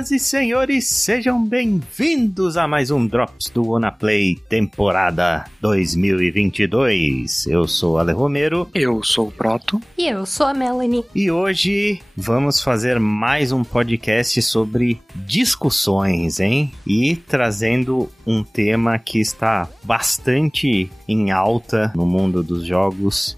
Senhoras e senhores, sejam bem-vindos a mais um Drops do Onaplay temporada 2022. Eu sou o Ale Romero. Eu sou o Proto. E eu sou a Melanie. E hoje vamos fazer mais um podcast sobre discussões, hein? E trazendo um tema que está bastante em alta no mundo dos jogos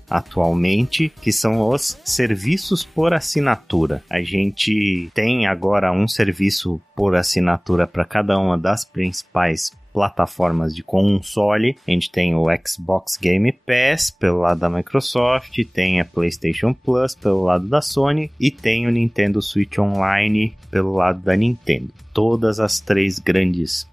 atualmente, que são os serviços por assinatura. A gente tem agora um serviço por assinatura para cada uma das principais plataformas de console. A gente tem o Xbox Game Pass pelo lado da Microsoft, tem a PlayStation Plus pelo lado da Sony e tem o Nintendo Switch Online pelo lado da Nintendo. Todas as três grandes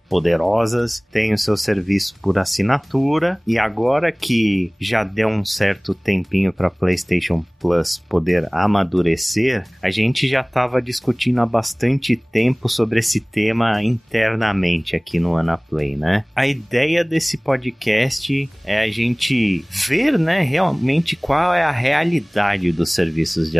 poderosas, tem o seu serviço por assinatura e agora que já deu um certo tempinho para PlayStation Plus poder amadurecer, a gente já estava discutindo há bastante tempo sobre esse tema internamente aqui no Anaplay, né? A ideia desse podcast é a gente ver, né, realmente qual é a realidade dos serviços de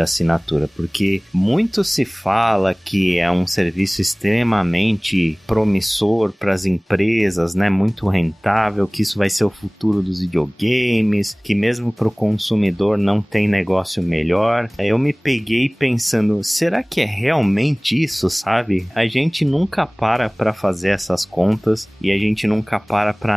assinatura, porque muito se fala que é um serviço extremamente promissor para as empresas, né? Muito rentável, que isso vai ser o futuro dos videogames, que mesmo para o consumidor não tem negócio melhor. Eu me peguei pensando, será que é realmente isso, sabe? A gente nunca para para fazer essas contas e a gente nunca para para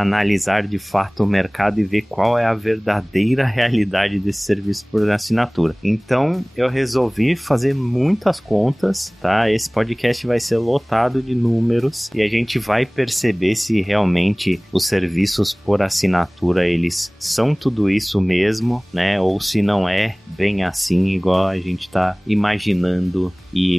analisar de fato o mercado e ver qual é a verdadeira realidade desse serviço por assinatura. Então eu resolvi fazer muitas contas, tá? Esse podcast vai ser lotado de números e a gente vai perceber se realmente os serviços por assinatura eles são tudo isso mesmo, né? Ou se não é bem assim, igual a gente tá imaginando e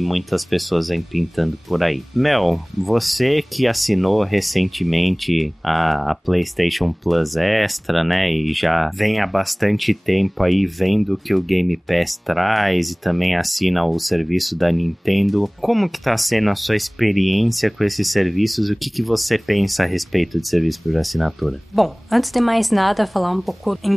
muitas pessoas vêm pintando por aí. Mel, você que assinou recentemente a, a, PlayStation Plus Extra, né, e já vem há bastante tempo aí vendo que o Game Pass traz e também assina o serviço da Nintendo, como que tá sendo a sua experiência com esses serviços? O que que você pensa a respeito de serviço por assinatura? Bom, antes de mais nada, falar um pouco em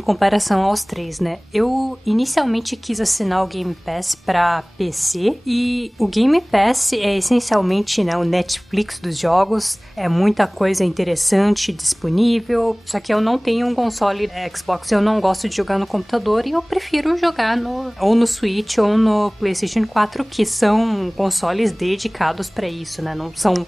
comparação aos três, né? Eu inicialmente quis assinar o Game Pass para PC e o Game Pass é essencialmente né, o Netflix dos jogos, é muita coisa interessante disponível. Só que eu não tenho um console Xbox, eu não gosto de jogar no computador e eu prefiro jogar no ou no Switch ou no PlayStation 4, que são consoles dedicados para isso, né? Não são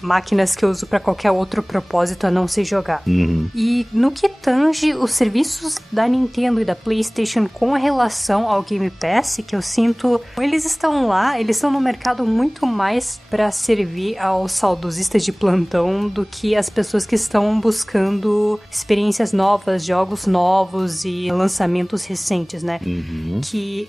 máquinas que eu uso para qualquer outro propósito a não ser jogar. Uhum. E no que tange os serviços da Nintendo e da PlayStation com relação ao Game Pass, que eu sinto, eles estão lá, eles estão no mercado muito mais para servir aos saudosistas de plantão do que as pessoas que estão buscando experiências novas, jogos novos e lançamentos recentes, né? Uhum. Que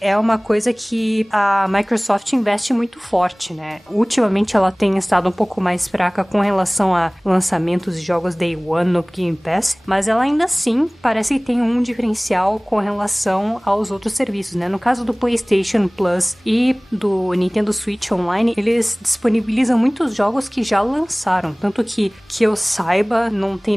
é uma coisa que a Microsoft investe muito forte, né? Ultimamente ela tem estado um pouco mais fraca com relação a lançamentos de jogos Day One no Game Pass, mas ela ainda assim parece que tem um diferencial com relação aos outros serviços, né? No caso do PlayStation Plus e do Nintendo Switch Online, eles disponibilizam muitos jogos que já lançaram. Tanto que, que eu saiba, não tem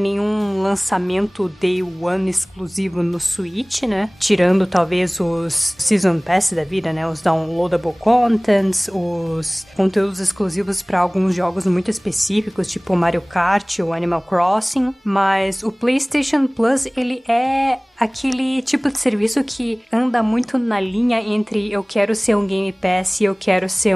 nenhum lançamento Day One exclusivo no Switch, né? Tirando talvez os Season Pass da vida, né? Os downloadable contents, os conteúdos exclusivos para alguns jogos muito específicos, tipo Mario Kart ou Animal Crossing. Mas o PlayStation Plus, ele é aquele tipo de serviço que anda muito na linha entre eu quero ser um Game Pass e eu quero ser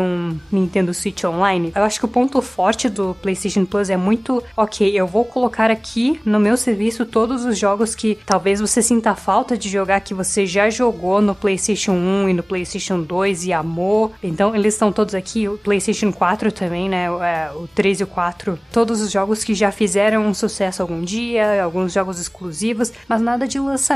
um Nintendo Switch Online. Eu acho que o ponto forte do PlayStation Plus é muito, ok, eu vou colocar aqui no meu serviço todos os jogos que talvez você sinta falta de jogar que você já jogou no PlayStation 1 e no PlayStation 2 e amou. Então eles estão todos aqui, o PlayStation 4 também, né? É, o 3 e o 4, todos os jogos que já fizeram um sucesso algum dia, alguns jogos exclusivos, mas nada de lançamento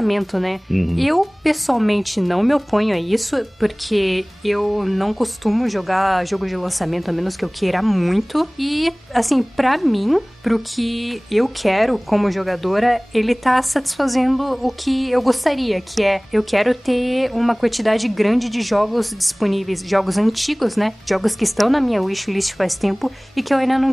lançamento, né? Uhum. Eu, pessoalmente, não me oponho a isso, porque eu não costumo jogar jogo de lançamento, a menos que eu queira muito. E, assim, para mim, pro que eu quero como jogadora, ele tá satisfazendo o que eu gostaria, que é eu quero ter uma quantidade grande de jogos disponíveis, jogos antigos, né? Jogos que estão na minha wishlist faz tempo e que eu ainda não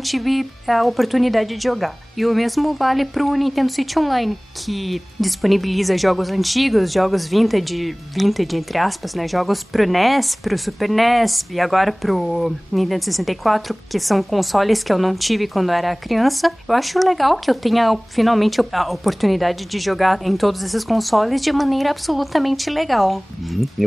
tive a oportunidade de jogar. E o mesmo vale pro Nintendo Switch Online, que disponibiliza jogos antigos, jogos vintage, vintage entre aspas, né? Jogos pro NES, pro Super NES e agora pro Nintendo 64, que são consoles que eu não tive quando era criança. Eu acho legal que eu tenha finalmente a oportunidade de jogar em todos esses consoles de maneira absolutamente legal. Uhum. E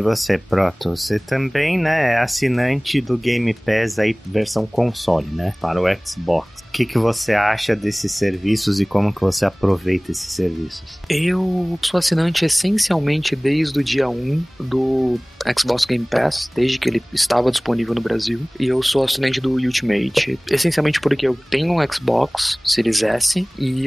você, Proto? Você também, né, é assinante do Game Pass aí, versão console, né? Para o Xbox. Que, que você acha desses serviços e como que você aproveita esses serviços? Eu sou assinante essencialmente desde o dia 1 do Xbox Game Pass, desde que ele estava disponível no Brasil. E eu sou assinante do Ultimate, essencialmente porque eu tenho um Xbox Series S e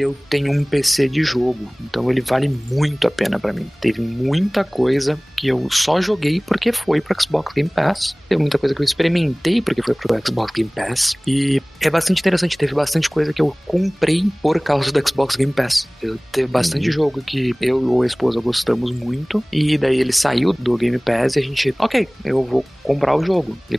eu tenho um PC de jogo. Então ele vale muito a pena para mim. Teve muita coisa que eu só joguei porque foi pro Xbox Game Pass. Teve muita coisa que eu experimentei porque foi pro Xbox Game Pass. E é bastante interessante, teve bastante coisa que eu comprei por causa do Xbox Game Pass. Eu, teve bastante uhum. jogo que eu e a esposa gostamos muito. E daí ele saiu do Game Pass e a gente, ok, eu vou comprar o jogo. Ele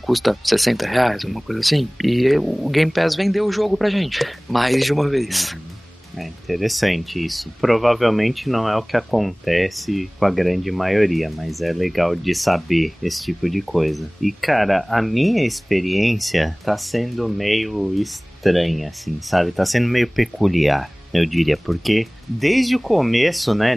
custa 60 reais, uma coisa assim. E o Game Pass vendeu o jogo pra gente. Mais de uma vez. Uhum. É interessante isso. Provavelmente não é o que acontece com a grande maioria, mas é legal de saber esse tipo de coisa. E cara, a minha experiência tá sendo meio estranha, assim, sabe? Tá sendo meio peculiar eu diria, porque desde o começo, né,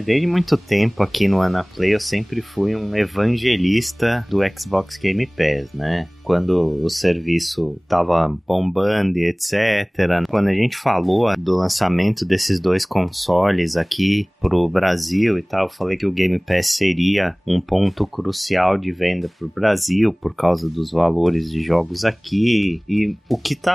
desde muito tempo aqui no Anaplay, eu sempre fui um evangelista do Xbox Game Pass, né? Quando o serviço tava bombando e etc. Quando a gente falou do lançamento desses dois consoles aqui pro Brasil e tal, eu falei que o Game Pass seria um ponto crucial de venda pro Brasil por causa dos valores de jogos aqui. E o que tá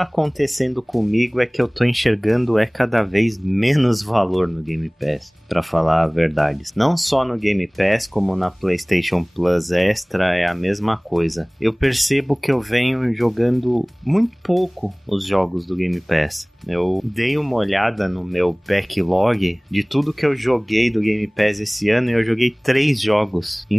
acontecendo comigo é que eu tô enxergando é cada vez menos valor no Game Pass, para falar a verdade. Não só no Game Pass, como na PlayStation Plus Extra é a mesma coisa. Eu percebo que eu venho jogando muito pouco os jogos do Game Pass. Eu dei uma olhada no meu backlog de tudo que eu joguei do Game Pass esse ano e eu joguei três jogos em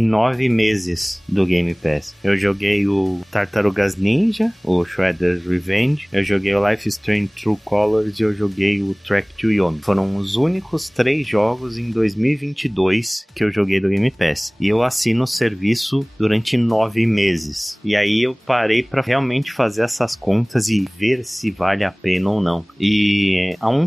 nove meses do Game Pass. Eu joguei o Tartarugas Ninja, o Shredder's Revenge, eu joguei o Life Strange True Colors e eu joguei o Track to Yomi. Foram os únicos três jogos em 2022 que eu joguei do Game Pass. E eu assino o serviço durante nove meses. E aí eu parei para realmente fazer essas contas e ver se vale a pena ou não. E há um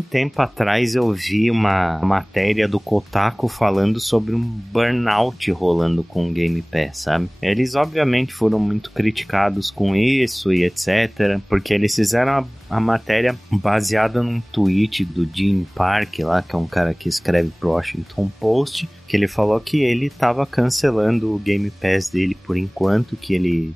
tempo atrás eu vi uma matéria do Kotaku falando sobre um burnout rolando com o Game Pass, sabe? Eles obviamente foram muito criticados com isso e etc, porque eles fizeram a a matéria baseada num tweet do Jim Park lá, que é um cara que escreve pro Washington Post, que ele falou que ele tava cancelando o Game Pass dele por enquanto, que ele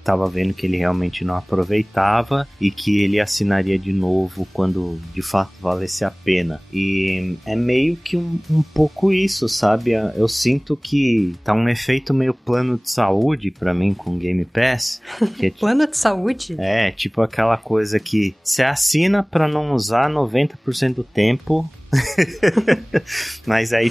estava vendo que ele realmente não aproveitava e que ele assinaria de novo quando de fato valesse a pena. E é meio que um, um pouco isso, sabe? Eu sinto que tá um efeito meio plano de saúde para mim com Game Pass. É, plano de saúde? É, tipo aquela coisa que você assina para não usar 90% do tempo Mas aí,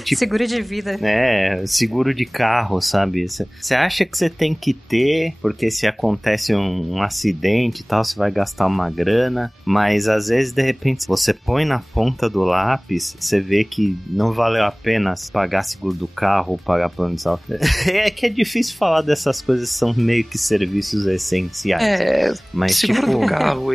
tipo. Seguro de vida. É, seguro de carro, sabe? Você acha que você tem que ter, porque se acontece um, um acidente e tal, você vai gastar uma grana. Mas às vezes, de repente, você põe na ponta do lápis, você vê que não valeu a pena pagar seguro do carro ou pagar plano de saúde. É que é difícil falar dessas coisas, são meio que serviços essenciais. É, mas seguro tipo... do carro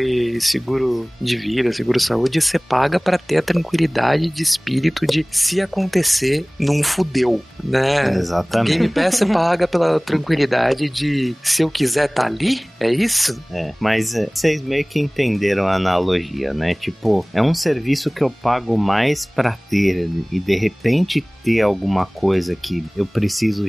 e seguro de vida, seguro saúde, você paga para ter a tranquilidade de espírito de se acontecer, não fudeu, né? Exatamente. Game Pass você paga pela tranquilidade de se eu quiser tá ali, é isso? É, mas é, vocês meio que entenderam a analogia, né? Tipo, é um serviço que eu pago mais pra ter e de repente ter alguma coisa que eu preciso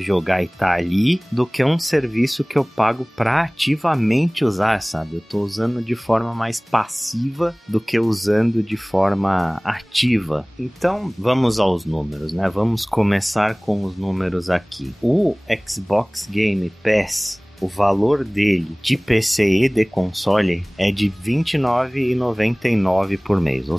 jogar e tá ali, do que um serviço que eu pago pra ativamente usar, sabe? Eu tô usando de forma mais passiva do que usando de forma ativa. Então, vamos aos números, né? Vamos começar com os números aqui. O Xbox Game Pass o valor dele de PC e de console é de R$ 29,99 por mês, ou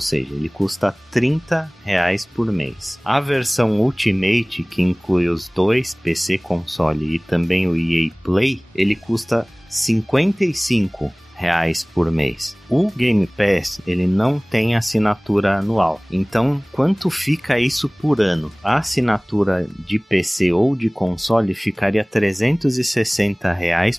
seja, ele custa 30 reais por mês. A versão Ultimate, que inclui os dois PC console e também o EA Play, ele custa 55 reais por mês. O Game Pass, ele não tem assinatura anual. Então, quanto fica isso por ano? A assinatura de PC ou de console ficaria 360 reais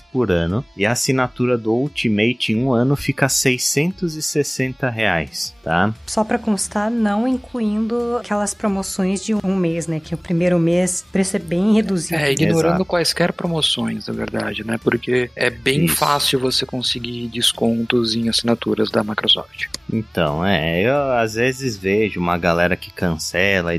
por ano e a assinatura do Ultimate em um ano fica 660 reais, tá? Só para constar, não incluindo aquelas promoções de um mês, né? Que o primeiro mês o preço é bem reduzido. É, ignorando Exato. quaisquer promoções, na verdade, né? Porque é bem isso. fácil você conseguir descontos em assinatura assinaturas da Microsoft. Então, é, eu às vezes vejo uma galera que cancela e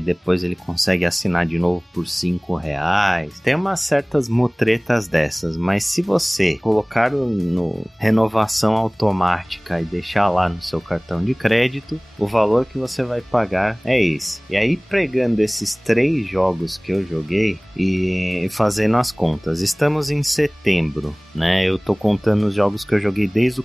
depois ele consegue assinar de novo por 5 reais. Tem umas certas mutretas dessas, mas se você colocar no renovação automática e deixar lá no seu cartão de crédito, o valor que você vai pagar é esse. E aí, pregando esses três jogos que eu joguei e fazendo as contas, estamos em setembro, né? Eu tô contando os jogos que eu joguei desde o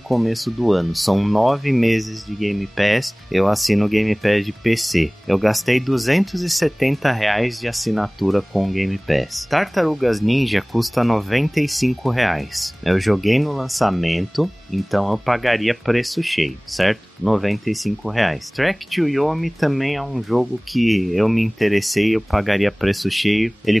começo do ano. São nove meses de Game Pass. Eu assino Game Pass de PC. Eu gastei 270 reais de assinatura com Game Pass. Tartarugas Ninja custa 95 reais. Eu joguei no lançamento então eu pagaria preço cheio, certo? 95 reais. Track to Yomi também é um jogo que eu me interessei, eu pagaria preço cheio. Ele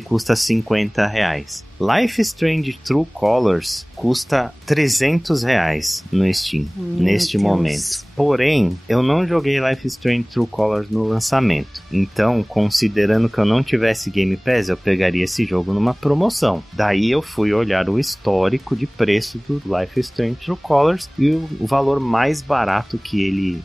custa 50 reais. Life Strange True Colors custa 300 reais no Steam Meu neste Deus. momento. Porém, eu não joguei Life Strange True Colors no lançamento. Então, considerando que eu não tivesse Game Pass, eu pegaria esse jogo numa promoção. Daí eu fui olhar o histórico de preço do Life Strange True Colors e o valor mais barato que ele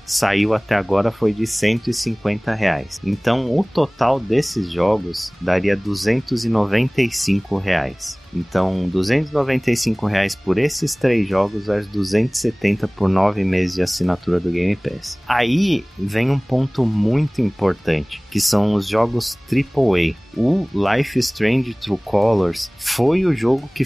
saiu até agora foi de 150 reais. Então, o total desses jogos daria 295 reais. Então, 295 reais por esses três jogos versus 270 por nove meses de assinatura do Game Pass. Aí vem um ponto muito importante, que são os jogos AAA. O Life Strange True Colors foi o jogo que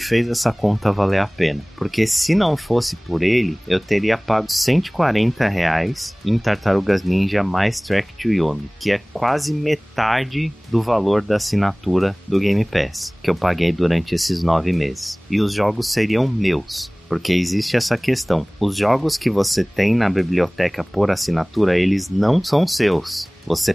fez essa conta valer a pena, porque se não fosse por ele, eu teria pago 140 reais em Tartarugas Ninja mais Track to Yomi, que é quase metade do valor da assinatura do Game Pass que eu paguei durante esses nove meses. E os jogos seriam meus. Porque existe essa questão. Os jogos que você tem na biblioteca por assinatura, eles não são seus. Você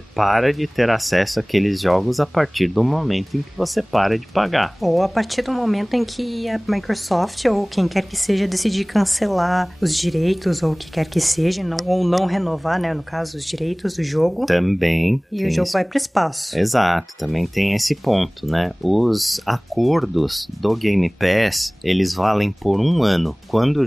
para de ter acesso àqueles jogos a partir do momento em que você para de pagar. Ou a partir do momento em que a Microsoft ou quem quer que seja decidir cancelar os direitos ou o que quer que seja, não, ou não renovar, né, no caso, os direitos do jogo. Também. E o jogo esse... vai para espaço. Exato, também tem esse ponto, né? Os acordos do Game Pass, eles valem por um ano. Quando o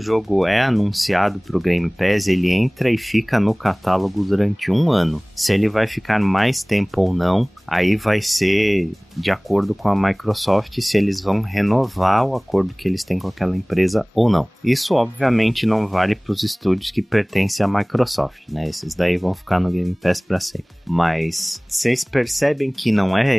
jogo é anunciado para o Game Pass, ele entra e fica no catálogo durante um ano. Se ele vai ficar mais tempo ou não, aí vai ser de acordo com a Microsoft se eles vão renovar o acordo que eles têm com aquela empresa ou não. Isso obviamente não vale para os estúdios que pertencem à Microsoft, né? Esses daí vão ficar no Game Pass para sempre. Mas vocês percebem que não é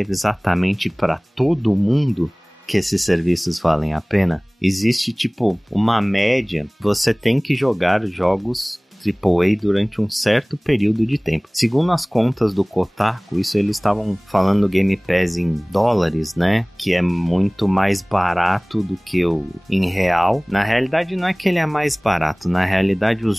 exatamente para todo mundo que esses serviços valem a pena? Existe tipo uma média, você tem que jogar jogos AAA durante um certo período de tempo. Segundo as contas do Kotaku, isso eles estavam falando Game Pass em dólares, né? Que é muito mais barato do que o em real. Na realidade, não é que ele é mais barato. Na realidade, os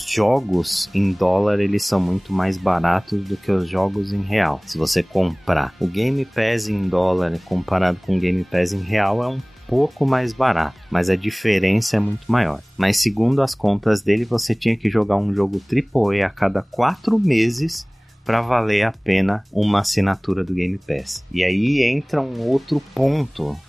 jogos em dólar eles são muito mais baratos do que os jogos em real. Se você comprar o Game Pass em dólar comparado com o Game Pass em real, é um pouco mais barato, mas a diferença é muito maior. Mas segundo as contas dele, você tinha que jogar um jogo AAA a cada quatro meses para valer a pena uma assinatura do Game Pass. E aí entra um outro ponto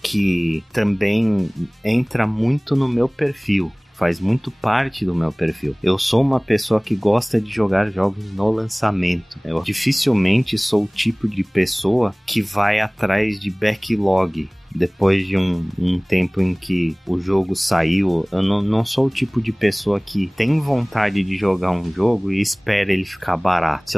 que também entra muito no meu perfil. Faz muito parte do meu perfil. Eu sou uma pessoa que gosta de jogar jogos no lançamento. Eu dificilmente sou o tipo de pessoa que vai atrás de backlog depois de um, um tempo em que o jogo saiu, eu não, não sou o tipo de pessoa que tem vontade de jogar um jogo e espera ele ficar barato. Se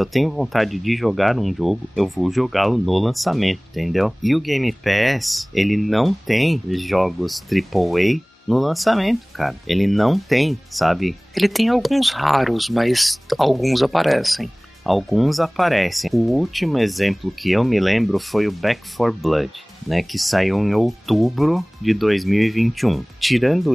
eu tenho vontade de jogar um jogo, eu vou jogá-lo no lançamento, entendeu? E o Game Pass, ele não tem jogos AAA no lançamento, cara. Ele não tem, sabe? Ele tem alguns raros, mas alguns aparecem. Alguns aparecem. O último exemplo que eu me lembro foi o Back 4 Blood. Né, que saiu em outubro de 2021. Tirando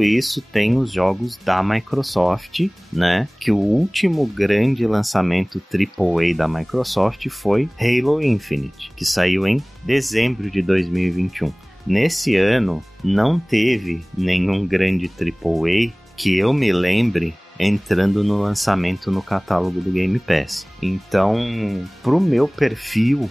isso, tem os jogos da Microsoft, né? Que o último grande lançamento AAA da Microsoft foi Halo Infinite, que saiu em dezembro de 2021. Nesse ano, não teve nenhum grande AAA que eu me lembre entrando no lançamento no catálogo do Game Pass. Então, pro meu perfil,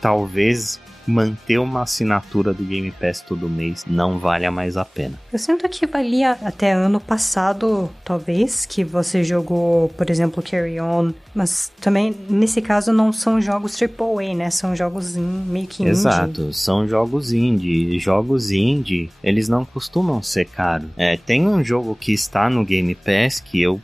talvez manter uma assinatura do Game Pass todo mês não valha mais a pena. Eu sinto que valia até ano passado, talvez, que você jogou, por exemplo, Carry On, mas também nesse caso não são jogos AAA, né? São jogos meio que indie. Exato, são jogos indie. Jogos indie, eles não costumam ser caros. É, tem um jogo que está no Game Pass que eu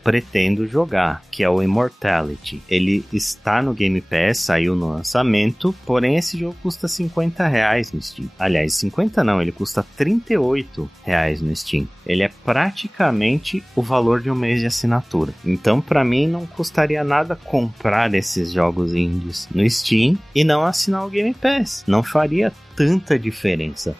pretendo jogar, que é o Immortality. Ele está no Game Pass, saiu no lançamento, porém esse jogo custa 50 50 reais no Steam. Aliás, 50 não, ele custa 38 reais no Steam. Ele é praticamente o valor de um mês de assinatura. Então, para mim, não custaria nada comprar esses jogos indies no Steam e não assinar o Game Pass. Não faria tanta diferença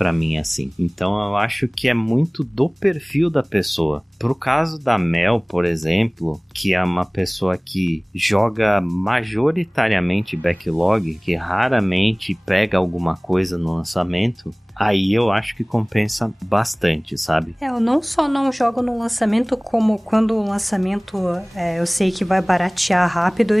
para mim assim. Então eu acho que é muito do perfil da pessoa. Pro caso da Mel, por exemplo, que é uma pessoa que joga majoritariamente backlog, que raramente pega alguma coisa no lançamento, aí eu acho que compensa bastante, sabe? É, eu não só não jogo no lançamento, como quando o lançamento é, eu sei que vai baratear rápido, eu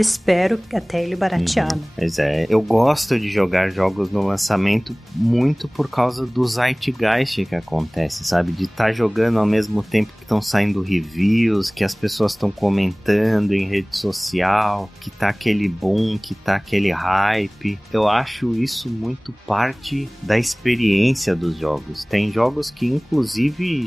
espero até ele baratear. Uhum. Mas é, eu gosto de jogar jogos no lançamento muito por causa do zeitgeist que acontece, sabe? De estar tá jogando ao mesmo tempo que estão saindo reviews, que as pessoas estão comentando em rede social, que tá aquele boom, que tá aquele hype. Eu acho isso muito parte da experiência experiência dos jogos. Tem jogos que, inclusive,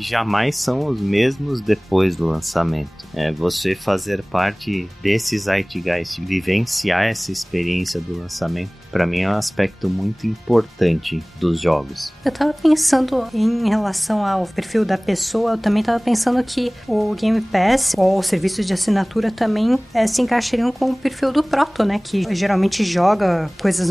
jamais são os mesmos depois do lançamento. É, você fazer parte desse Zeitgeist, vivenciar essa experiência do lançamento, para mim é um aspecto muito importante dos jogos. Eu tava pensando em relação ao perfil da pessoa, eu também tava pensando que o Game Pass ou os serviços de assinatura também é, se encaixariam com o perfil do Proto, né? Que geralmente joga coisas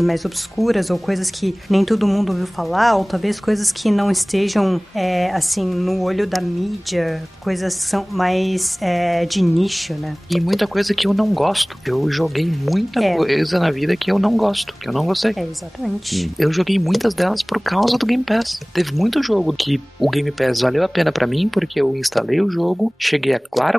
mais obscuras ou coisas que nem todo mundo ouviu falar, ou talvez coisas que não estejam é, assim no olho da mídia, coisas que são mais é, de nicho, né? E muita coisa que eu não gosto. Eu joguei muita é. coisa na vida que eu não gosto, que eu não gostei. É, exatamente. Hum. Eu joguei muitas delas por causa do Game Pass. Teve muito jogo que o Game Pass valeu a pena para mim, porque eu instalei o jogo, cheguei à clara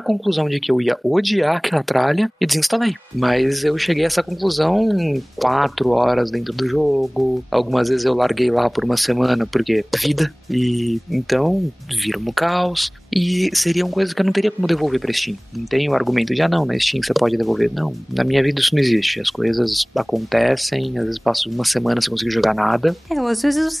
conclusão de que eu ia odiar aquela tralha e desinstalei. Mas eu cheguei a essa conclusão quatro horas dentro do jogo. Algumas vezes eu larguei lá por uma semana, porque vida. E então vira um caos. E seriam coisas que eu não teria como devolver pra Steam. Não tem o argumento de, ah, não, na Steam você pode devolver. Não, na minha vida isso não existe. As coisas acontecem, às vezes passo uma semana sem conseguir jogar nada. É, ou às vezes você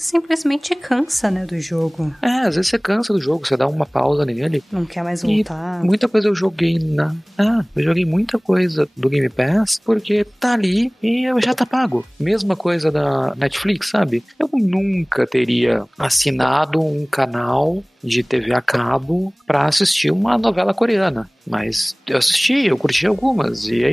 simplesmente cansa, né, do jogo. É, às vezes você cansa do jogo, você dá uma pausa nele. Não quer mais voltar. E muita coisa eu joguei na. Ah, eu joguei muita coisa do Game Pass porque tá ali e já tá pago. Mesma coisa da Netflix, sabe? Eu nunca teria assinado um canal de TV a cabo para assistir uma novela coreana. Mas eu assisti, eu curti algumas, e é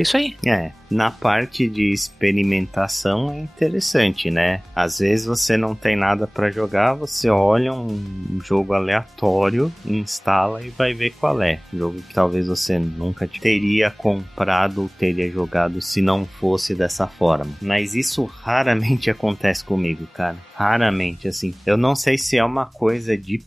isso aí. É, na parte de experimentação é interessante, né? Às vezes você não tem nada para jogar, você olha um jogo aleatório, instala e vai ver qual é. Jogo que talvez você nunca teria comprado ou teria jogado se não fosse dessa forma. Mas isso raramente acontece comigo, cara. Raramente, assim. Eu não sei se é uma coisa de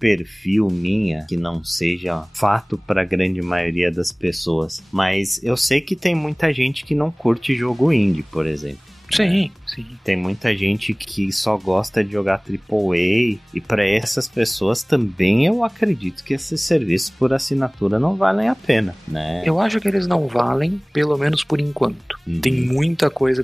perfil minha, que não seja fato para grande maioria maioria das pessoas. Mas eu sei que tem muita gente que não curte jogo indie, por exemplo. Sim, sim. Tem muita gente que só gosta de jogar AAA e para essas pessoas também eu acredito que esses serviços por assinatura não valem a pena, né? Eu acho que eles não valem, pelo menos por enquanto. Uhum. Tem muita coisa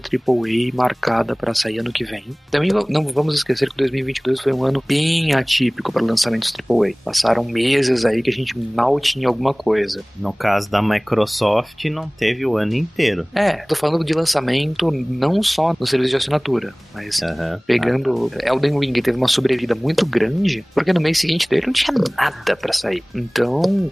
AAA marcada para sair ano que vem. Também não vamos esquecer que 2022 foi um ano bem atípico para lançamentos AAA. Passaram meses aí que a gente mal tinha alguma coisa. No caso da Microsoft, não teve o ano inteiro. É, tô falando de lançamento não só no serviço de assinatura, mas Aham. pegando Elden Ring teve uma sobrevida muito grande, porque no mês seguinte dele não tinha nada pra sair. Então,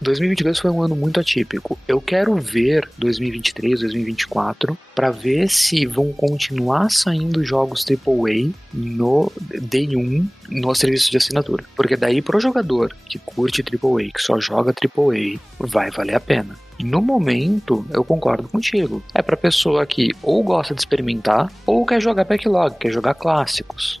2022 foi um ano muito atípico. Eu quero ver 2023, 2024 pra ver se vão continuar saindo jogos AAA no Day 1 no serviço de assinatura. Porque daí pro jogador que curte AAA, que só joga AAA, vai valer a pena. No momento, eu concordo contigo. É pra pessoa que ou gosta de experimentar ou quer jogar backlog, quer jogar clássicos.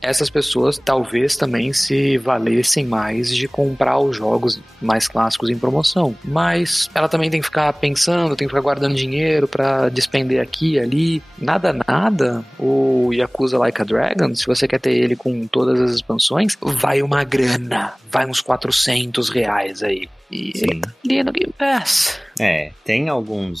Essas pessoas talvez também se valessem mais de comprar os jogos mais clássicos em promoção. Mas ela também tem que ficar pensando, tem que ficar guardando dinheiro pra despender aqui ali. Nada, nada. O Yakuza Like a Dragon, se você quer ter ele com todas as expansões, vai uma grana. Vai uns 400 reais aí. E Sim. ele tá ali no Game Pass. É, tem alguns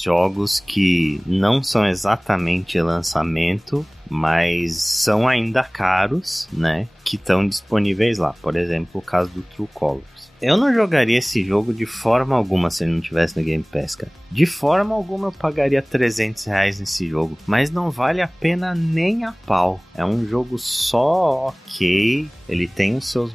jogos que não são exatamente lançamento, mas são ainda caros, né? Que estão disponíveis lá. Por exemplo, o caso do True Colors. Eu não jogaria esse jogo de forma alguma se ele não tivesse no Game Pass, cara. De forma alguma eu pagaria 300 reais nesse jogo, mas não vale a pena nem a pau. É um jogo só ok, ele tem os seus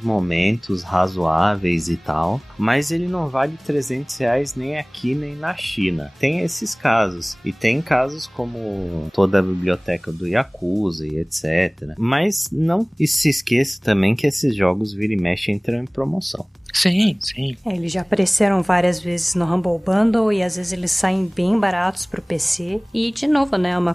momentos razoáveis e tal, mas ele não vale 300 reais nem aqui nem na China. Tem esses casos, e tem casos como toda a biblioteca do Yakuza e etc. Mas não se esqueça também que esses jogos vira e mexe entram em promoção. Sim, sim. É, eles já apareceram várias vezes no Humble Bundle e às vezes eles saem bem baratos pro PC. E, de novo, né, é uma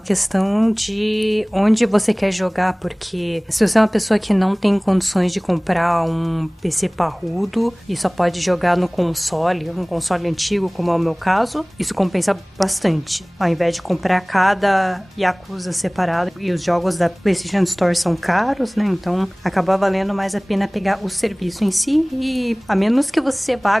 questão de onde você quer jogar, porque se você é uma pessoa que não tem condições de comprar um PC parrudo e só pode jogar no console, um console antigo, como é o meu caso, isso compensa bastante. Ao invés de comprar cada Yakuza separado, e os jogos da PlayStation Store são caros, né, então acaba valendo mais a pena pegar o serviço em si e a menos que você vá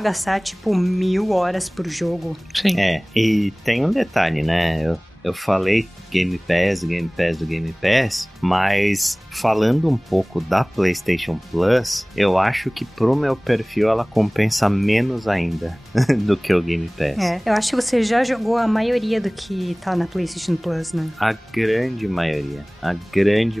gastar, tipo, mil horas por jogo. Sim. É, e tem um detalhe, né? Eu, eu falei Game Pass, Game Pass do Game Pass, mas falando um pouco da PlayStation Plus, eu acho que pro meu perfil ela compensa menos ainda do que o Game Pass. É, eu acho que você já jogou a maioria do que tá na PlayStation Plus, né? A grande maioria, a grande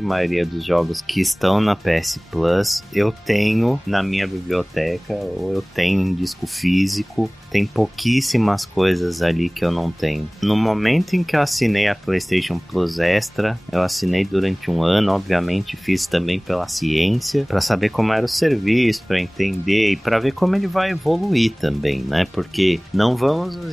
maioria dos jogos que estão na PS Plus, eu tenho na minha biblioteca ou eu tenho em disco físico. Tem pouquíssimas coisas ali que eu não tenho. No momento em que eu assinei a PlayStation Plus Extra, eu assinei durante um ano, obviamente fiz também pela ciência, para saber como era o serviço, para entender e para ver como ele vai evoluir também, né? Porque não vamos nos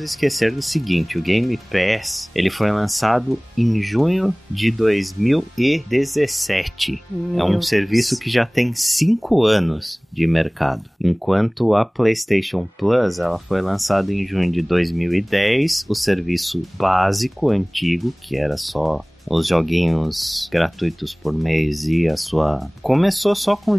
esquecer do seguinte, o Game Pass, ele foi lançado em junho de 2017. É um Meu serviço que já tem 5 anos de mercado. Enquanto a PlayStation Plus, ela foi lançada em junho de 2010, o serviço básico antigo, que era só os joguinhos gratuitos por mês e a sua. Começou só com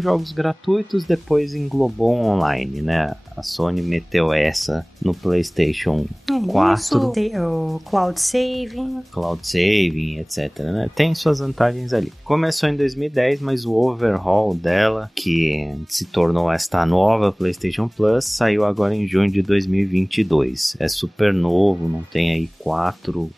jogos gratuitos, depois englobou online, né? A Sony meteu essa no PlayStation É 4. Isso, tem o Cloud Saving. cloud saving, etc. Né? Tem suas vantagens ali. Começou em 2010, mas o overhaul dela, que se tornou esta nova PlayStation Plus, saiu agora em junho de 2022. É super novo, não tem aí quatro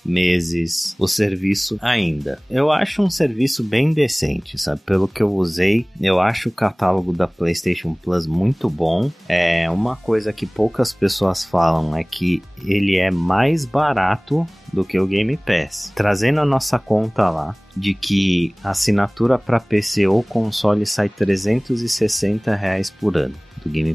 meses o serviço ainda. Eu acho um serviço bem decente, sabe? Pelo que eu usei, eu acho o catálogo da PlayStation Plus muito bom. É uma coisa que poucas pessoas falam é que ele é mais barato do que o Game Pass. Trazendo a nossa conta lá de que assinatura para PC ou console sai 360 reais por ano do Game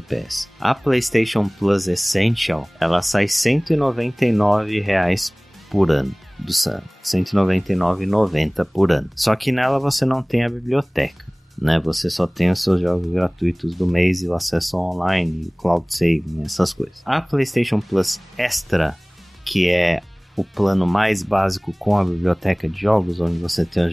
Pass. A PlayStation Plus Essential ela sai 199 reais por ano do Sun, 199,90 por ano. Só que nela você não tem a biblioteca. Né, você só tem os seus jogos gratuitos do mês e o acesso online, cloud saving, essas coisas. A PlayStation Plus Extra, que é o plano mais básico com a biblioteca de jogos, onde você tem os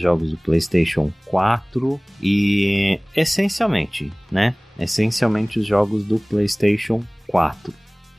jogos do PlayStation 4 e essencialmente, né? Essencialmente os jogos do PlayStation 4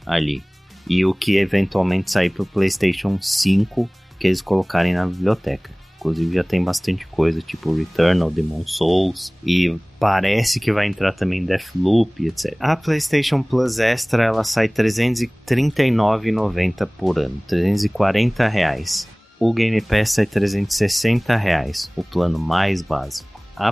ali. E o que eventualmente sair para o PlayStation 5 que eles colocarem na biblioteca. Inclusive já tem bastante coisa, tipo Returnal, Demon Souls e parece que vai entrar também Deathloop, etc. A PlayStation Plus Extra ela sai R$ 339,90 por ano, 340 reais. o Game Pass sai 360 reais, o plano mais básico. A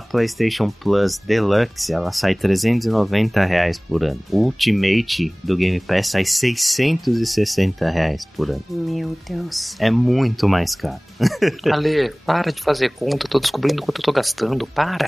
PlayStation Plus Deluxe ela sai 390 reais por ano. O Ultimate do Game Pass sai 660 reais por ano. Meu Deus. É muito mais caro. Ale, para de fazer conta, eu tô descobrindo quanto eu tô gastando, para.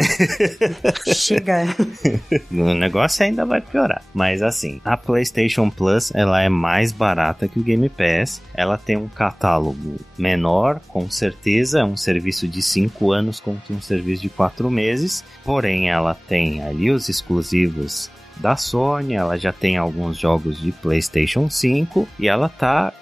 Chega. o negócio ainda vai piorar. Mas assim, a PlayStation Plus ela é mais barata que o Game Pass. Ela tem um catálogo menor, com certeza. É um serviço de 5 anos contra um serviço de 4 meses. Porém, ela tem ali os exclusivos da Sony, ela já tem alguns jogos de PlayStation 5 e ela tá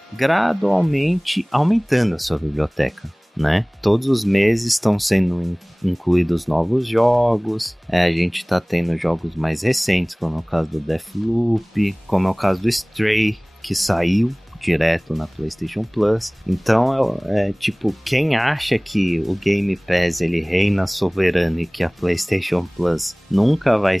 gradualmente aumentando a sua biblioteca. Né? Todos os meses estão sendo incluídos novos jogos. É, a gente está tendo jogos mais recentes, como é o caso do Deathloop, como é o caso do Stray, que saiu direto na PlayStation Plus. Então, é, é, tipo, quem acha que o Game Pass ele reina soberano e que a PlayStation Plus nunca vai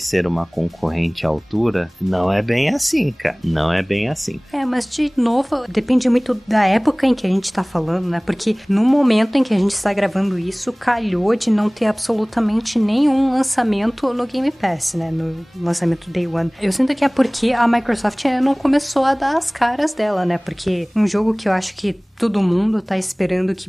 ser uma concorrente à altura, não é bem assim, cara. Não é bem assim. É, mas de novo, depende muito da época em que a gente tá falando, né? Porque no momento em que a gente está gravando isso, calhou de não ter absolutamente nenhum lançamento no Game Pass, né? No lançamento Day One. Eu sinto que é porque a Microsoft não começou a dar as caras dela, né? Porque um jogo que eu acho que todo mundo tá esperando, que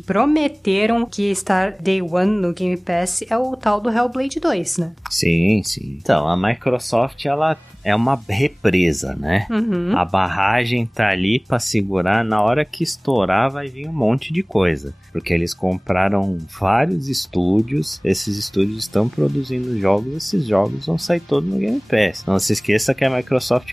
prometeram que estar Day One no Game Pass, é o tal do Hellblade 2, né? Sim, sim. Então, a Microsoft, ela é uma represa, né? Uhum. A barragem tá ali para segurar. Na hora que estourar, vai vir um monte de coisa. Porque eles compraram vários estúdios. Esses estúdios estão produzindo jogos. Esses jogos vão sair todos no Game Pass. Não se esqueça que a Microsoft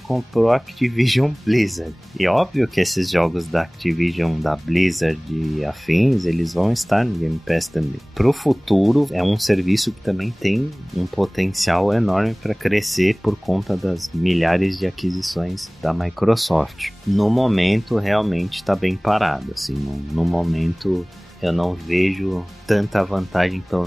comprou a Activision Blizzard. E óbvio que esses jogos da Activision, da Blizzard e afins, eles vão estar no Game Pass também. Pro futuro, é um serviço que também tem um potencial enorme para crescer por conta das milhares de aquisições da Microsoft. No momento, realmente está bem parado. Assim, no, no momento, eu não vejo tanta vantagem, pelo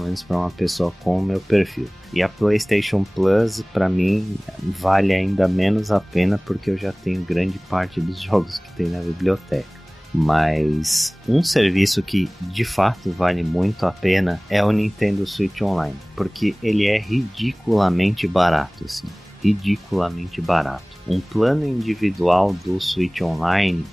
menos para uma pessoa com o meu perfil. E a PlayStation Plus, para mim, vale ainda menos a pena porque eu já tenho grande parte dos jogos que tem na biblioteca. Mas um serviço que de fato vale muito a pena é o Nintendo Switch Online, porque ele é ridiculamente barato, assim, ridiculamente barato. Um plano individual do Switch Online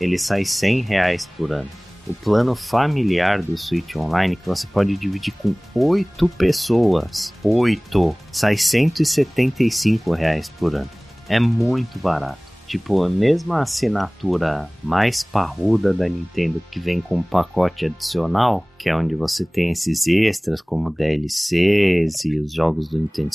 ele sai 100 reais por ano. O plano familiar do Switch Online, que você pode dividir com 8 pessoas, 8, sai 175 reais por ano. É muito barato. Tipo, a mesma assinatura mais parruda da Nintendo que vem com um pacote adicional, que é onde você tem esses extras como DLCs e os jogos do Nintendo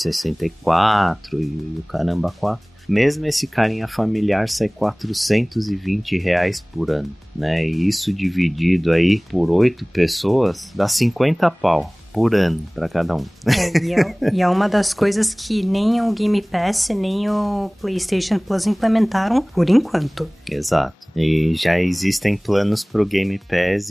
64 e o caramba 4. Mesmo esse carinha familiar sai 420 reais por ano, né? E isso dividido aí por oito pessoas dá 50 pau por ano para cada um. É, e, é, e, é, uma das coisas que nem o Game Pass nem o PlayStation Plus implementaram por enquanto. Exato. E já existem planos para o Game Pass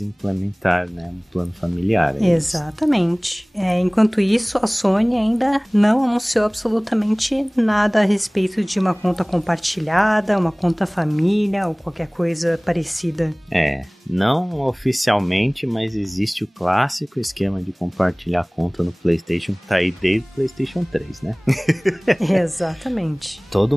implementar, né, um plano familiar. É Exatamente. É, enquanto isso, a Sony ainda não anunciou absolutamente nada a respeito de uma conta compartilhada, uma conta família ou qualquer coisa parecida. É, não oficialmente, mas existe o clássico esquema de compartilhar conta no PlayStation que tá aí desde o PlayStation 3, né? Exatamente. Todo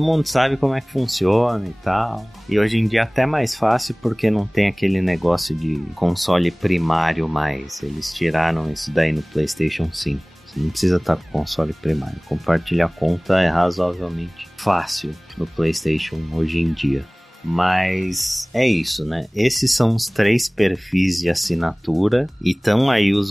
mundo sabe como é que funciona e tal. E hoje em dia até mais fácil porque não tem aquele negócio de console primário mais. Eles tiraram isso daí no PlayStation 5. Você não precisa estar com console primário. Compartilhar conta é razoavelmente fácil no PlayStation hoje em dia. Mas é isso, né? Esses são os três perfis de assinatura e estão aí os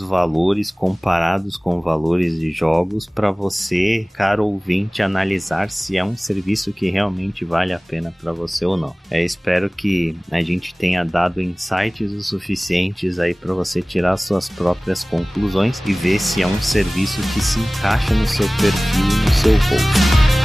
valores comparados com valores de jogos para você, caro ouvinte, analisar se é um serviço que realmente vale a pena para você ou não. Eu espero que a gente tenha dado insights o suficientes aí para você tirar suas próprias conclusões e ver se é um serviço que se encaixa no seu perfil e no seu bolso.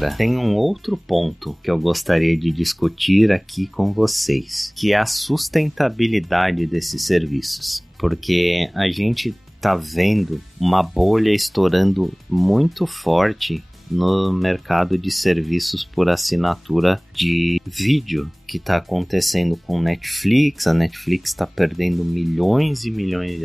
Agora, tem um outro ponto que eu gostaria de discutir aqui com vocês, que é a sustentabilidade desses serviços. Porque a gente tá vendo uma bolha estourando muito forte no mercado de serviços por assinatura de vídeo que está acontecendo com Netflix. A Netflix está perdendo milhões e milhões de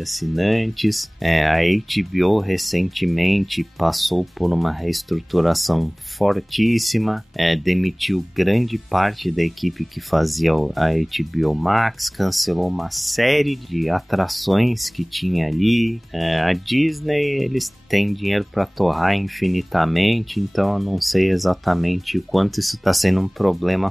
assinantes. É, a HBO recentemente passou por uma reestruturação fortíssima, é, demitiu grande parte da equipe que fazia a HBO Max, cancelou uma série de atrações que tinha ali. É, a Disney eles têm dinheiro para torrar infinitamente, então eu não sei exatamente o quanto isso está sendo um problema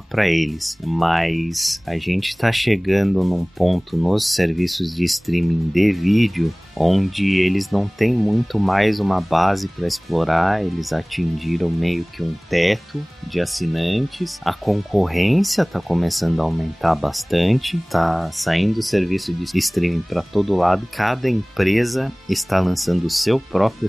para eles. Mas mas a gente está chegando num ponto nos serviços de streaming de vídeo onde eles não têm muito mais uma base para explorar, eles atingiram meio que um teto de assinantes. A concorrência está começando a aumentar bastante, está saindo serviço de streaming para todo lado. Cada empresa está lançando o seu próprio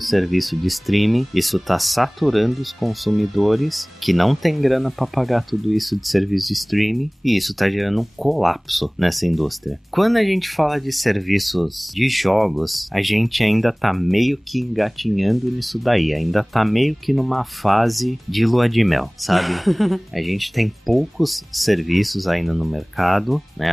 serviço de streaming. Isso está saturando os consumidores que não têm grana para pagar tudo isso de serviço de streaming e isso está gerando um colapso nessa indústria. Quando a gente fala de serviços de jogos a gente ainda tá meio que engatinhando nisso daí, ainda tá meio que numa fase de lua de mel, sabe? a gente tem poucos serviços ainda no mercado, né?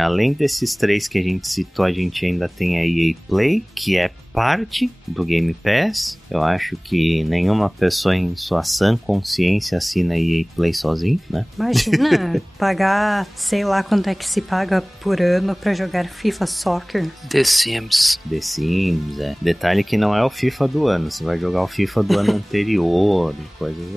Além desses três que a gente citou, a gente ainda tem a EA Play, que é parte do Game Pass. Eu acho que nenhuma pessoa em sua sã consciência assina EA Play sozinho, né? Imagina pagar, sei lá quanto é que se paga por ano para jogar FIFA Soccer. The Sims. The Sims, é. Detalhe que não é o FIFA do ano, você vai jogar o FIFA do ano anterior e coisas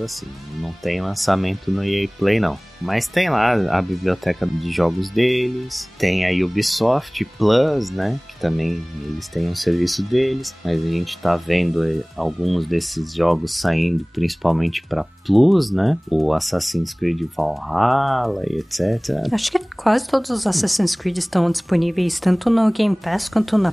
assim. Não tem lançamento no EA Play não. Mas tem lá a biblioteca de jogos deles, tem a Ubisoft Plus, né? Que também eles têm um serviço deles, mas a gente tá vendo eh, alguns desses jogos saindo principalmente para Plus, né? O Assassin's Creed Valhalla e etc. Acho que quase todos os Assassin's Creed estão disponíveis tanto no Game Pass quanto na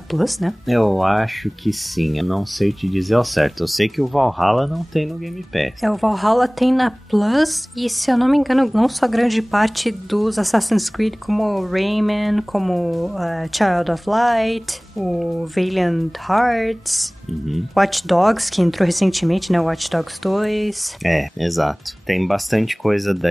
Plus, né? Eu acho que sim. Eu não sei te dizer ao certo. Eu sei que o Valhalla não tem no Game Pass. É, o Valhalla tem na Plus e, se eu não me engano, não só grande parte dos Assassin's Creed, como Rayman, como uh, Child of Light, o Valiant Hearts, Uhum. Watch Dogs, que entrou recentemente, né? Watch Dogs 2. É, exato. Tem bastante coisa da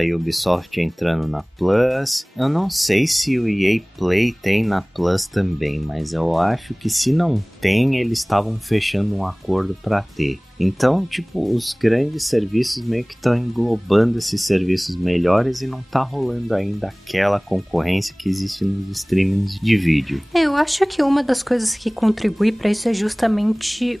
Ubisoft entrando na Plus. Eu não sei se o EA Play tem na Plus também, mas eu acho que se não tem, eles estavam fechando um acordo para ter. Então, tipo, os grandes serviços meio que estão englobando esses serviços melhores e não tá rolando ainda aquela concorrência que existe nos streamings de vídeo. É, eu acho que uma das coisas que contribui para isso é justamente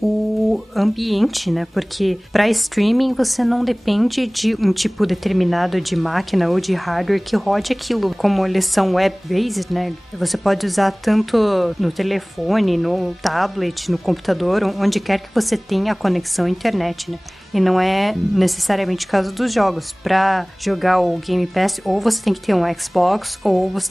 o ambiente, né? Porque para streaming você não depende de um tipo determinado de máquina ou de hardware que rode aquilo. Como eles são web-based, né? Você pode usar tanto no telefone, no tablet, no computador, onde quer que você tenha a conexão à internet, né? E não é necessariamente o caso dos jogos. Para jogar o Game Pass, ou você tem que ter um Xbox, ou você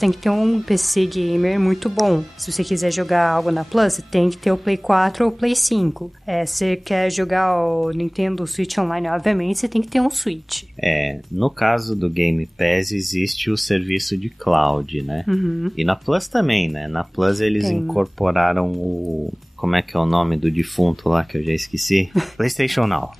tem que ter um PC gamer muito bom. Se você quiser jogar algo na Plus, você tem que ter o Play 4 ou o Play 5. É, se quer jogar o Nintendo Switch Online, obviamente, você tem que ter um Switch. É, no caso do Game Pass existe o serviço de cloud, né? Uhum. E na Plus também, né? Na Plus eles Tem. incorporaram o como é que é o nome do defunto lá que eu já esqueci? PlayStation Now.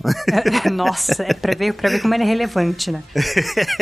Nossa, é pra ver, pra ver como ele é relevante, né?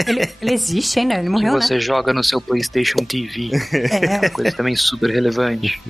Ele, ele existe ainda, ele Que morreu, você joga no seu PlayStation TV. né? Uma coisa também super relevante.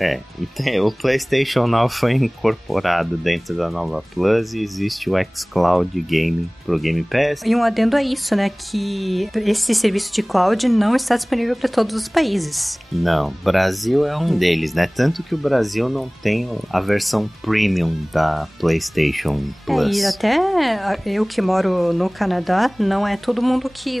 É, então, o PlayStation Now foi incorporado dentro da nova Plus e existe o xCloud Gaming pro Game Pass. E um adendo a isso, né? Que esse serviço de cloud não está disponível para todos os países. Não, Brasil é um deles, né? Tanto que o Brasil não tem a versão premium da PlayStation É, Plus. e até eu que moro no Canadá, não é todo mundo que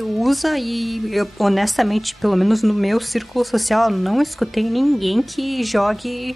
usa e eu, honestamente, pelo menos no meu círculo social, não escutei ninguém que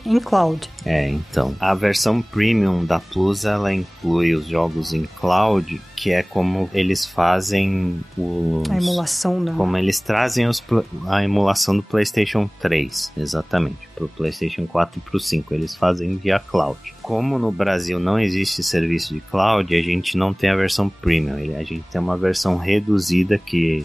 em cloud. É, então. A versão premium da Plus ela inclui os jogos em cloud, que é como eles fazem os. A emulação, né? Como eles trazem os a emulação do PlayStation 3, exatamente. pro PlayStation 4 e pro 5. Eles fazem via cloud. Como no Brasil não existe serviço de cloud, a gente não tem a versão premium. A gente tem uma versão reduzida que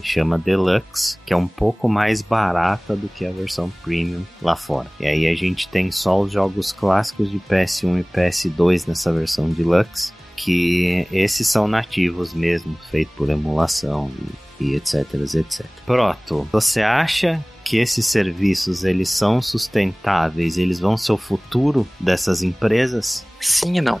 chama Deluxe, que é um pouco mais barata do que a versão premium lá fora. E aí a gente tem só os jogos clássicos de PS1 e PS2 nessa versão Deluxe que esses são nativos mesmo, feito por emulação e, etc, etc. Proto, você acha que esses serviços eles são sustentáveis, eles vão ser o futuro dessas empresas? Sim e não.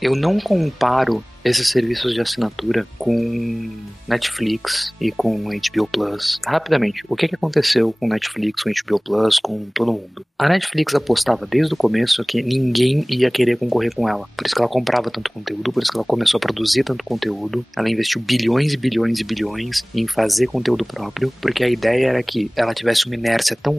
Eu não comparo esses serviços de assinatura com Netflix e com HBO Plus. Rapidamente, o que, que aconteceu com Netflix, com HBO Plus, com todo mundo? A Netflix apostava desde o começo que ninguém ia querer concorrer com ela. Por isso que ela comprava tanto conteúdo, por isso que ela começou a produzir tanto conteúdo. Ela investiu bilhões e bilhões e bilhões em fazer conteúdo próprio, porque a ideia era que ela tivesse uma inércia tão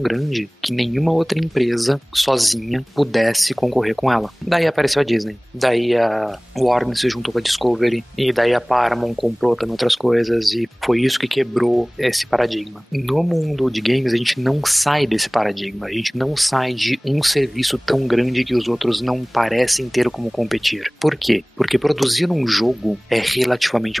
grande que nenhuma outra empresa sozinha pudesse concorrer com ela. Daí apareceu a Disney. Daí a Warner se juntou com a Discovery Discovery, e daí a Paramount comprou também outras coisas, e foi isso que quebrou esse paradigma. No mundo de games, a gente não sai desse paradigma, a gente não sai de um serviço tão grande que os outros não parecem ter como competir. Por quê? Porque produzir um jogo é relativamente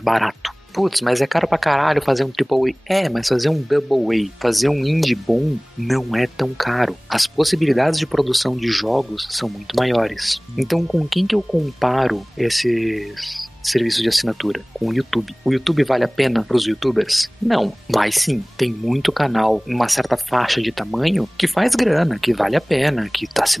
barato putz, mas é caro pra caralho fazer um triple A. É, mas fazer um double A, fazer um indie bom não é tão caro. As possibilidades de produção de jogos são muito maiores. Então, com quem que eu comparo esses serviço de assinatura com o YouTube. O YouTube vale a pena para os YouTubers? Não, mas sim, tem muito canal, uma certa faixa de tamanho que faz grana, que vale a pena, que tá se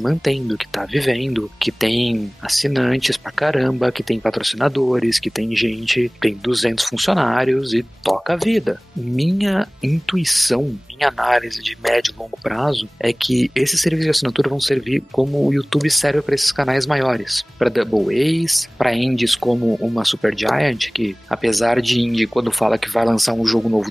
mantendo, que tá vivendo, que tem assinantes pra caramba, que tem patrocinadores, que tem gente, tem 200 funcionários e toca a vida. Minha intuição, minha análise de médio e longo prazo é que esses serviços de assinatura vão servir como o YouTube serve para esses canais maiores, para double A's, para indies como uma uma Super Giant, que apesar de indie, quando fala que vai lançar um jogo novo,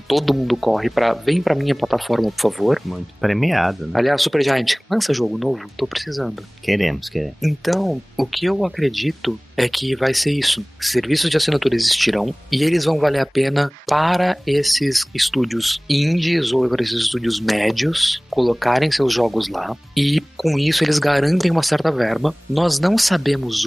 todo mundo corre para vem pra minha plataforma, por favor. Muito premiado, né? Aliás, Super Giant, lança jogo novo, tô precisando. Queremos, queremos. Então, o que eu acredito é que vai ser isso. Serviços de assinatura existirão e eles vão valer a pena para esses estúdios indies ou para esses estúdios médios colocarem seus jogos lá e com isso eles garantem uma certa verba. Nós não sabemos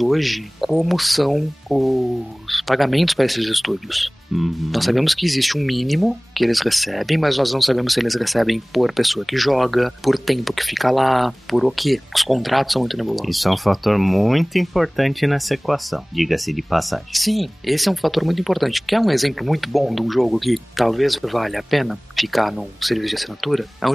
hoje como são os pagamentos para esses estúdios. Uhum. Nós sabemos que existe um mínimo que eles recebem, mas nós não sabemos se eles recebem por pessoa que joga, por tempo que fica lá, por o que. Os contratos são muito nebulosos. Isso é um fator muito importante nessa equação, diga-se de passagem. Sim, esse é um fator muito importante. Quer um exemplo muito bom de um jogo que talvez valha a pena ficar num serviço de assinatura? É um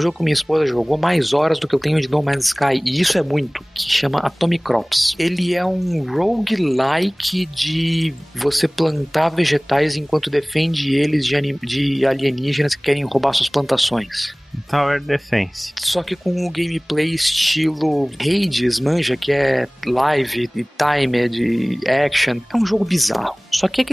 jogo que minha esposa jogou mais horas do que eu tenho de No Man's Sky, e isso é muito, que chama Atomic Crops. Ele é um roguelike de você plantar vegetais enquanto defende eles de, de alienígenas que querem roubar suas plantações. Tower Defense. Só que com o gameplay estilo Hades, manja, que é live, e timed, e action. É um jogo bizarro. Só que o que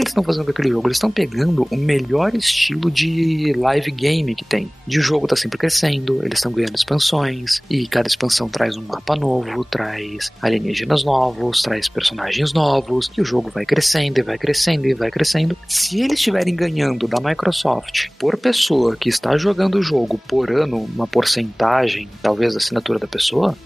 eles estão fazendo com aquele jogo? Eles estão pegando o melhor estilo de live game que tem. De jogo tá sempre crescendo, eles estão ganhando expansões, e cada expansão traz um mapa novo, traz alienígenas novos, traz personagens novos, e o jogo vai crescendo e vai crescendo e vai crescendo. Se eles estiverem ganhando da Microsoft por pessoa que está jogando o jogo por ano, uma porcentagem, talvez, da assinatura da pessoa,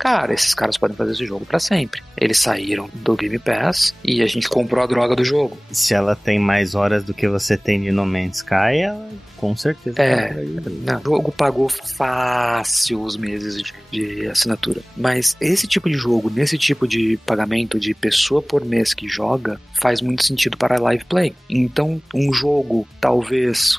cara, esses caras podem fazer esse jogo para sempre. Eles saíram do Game Pass e a gente comprou a droga do jogo se ela tem mais horas do que você tem de No Man's Sky, ela com certeza. É, não, o jogo pagou fácil os meses de, de, assinatura. Mas esse tipo de jogo, nesse tipo de pagamento de pessoa por mês que joga, faz muito sentido para live play. Então, um jogo, talvez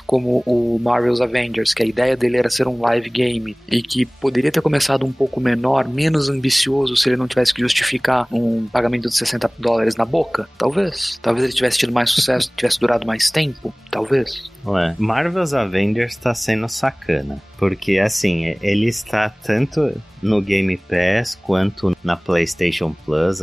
como o Marvel's Avengers, que a ideia dele era ser um live game e que poderia ter começado um pouco menor, menos ambicioso, se ele não tivesse que justificar um pagamento de 60 dólares na boca, talvez. Talvez ele tivesse tido mais sucesso, tivesse durado mais tempo, talvez. Ué, Marvel's Avengers tá sendo sacana. Porque assim, ele está tanto no Game Pass quanto na PlayStation Plus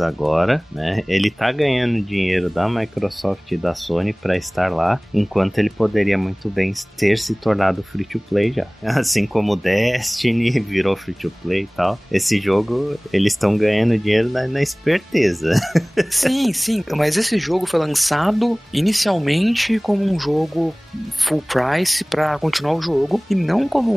agora, né? Ele tá ganhando dinheiro da Microsoft e da Sony para estar lá, enquanto ele poderia muito bem ter se tornado free to play já. Assim como Destiny virou free to play e tal. Esse jogo, eles estão ganhando dinheiro na, na esperteza. sim, sim, mas esse jogo foi lançado inicialmente como um jogo full price para continuar o jogo e não como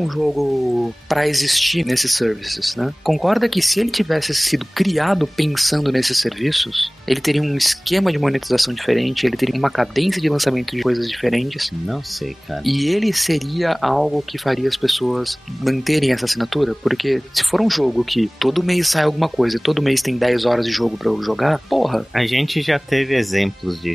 um jogo para existir nesses services, né? Concorda que se ele tivesse sido criado pensando nesses serviços, ele teria um esquema de monetização diferente, ele teria uma cadência de lançamento de coisas diferentes. Não sei, cara. E ele seria algo que faria as pessoas manterem essa assinatura, porque se for um jogo que todo mês sai alguma coisa e todo mês tem 10 horas de jogo para eu jogar, porra. A gente já teve exemplos de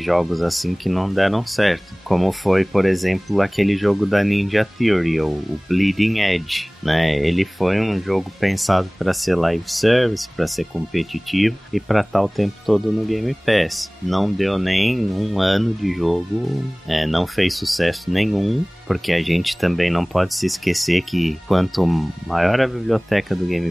jogos assim que não deram certo, como foi, por exemplo, aquele jogo da Ninja Theory, o Bleeding Edge né? Ele foi um jogo pensado para ser live service, para ser competitivo e para estar o tempo todo no Game Pass. Não deu nem um ano de jogo, é, não fez sucesso nenhum porque a gente também não pode se esquecer que quanto maior a biblioteca do Game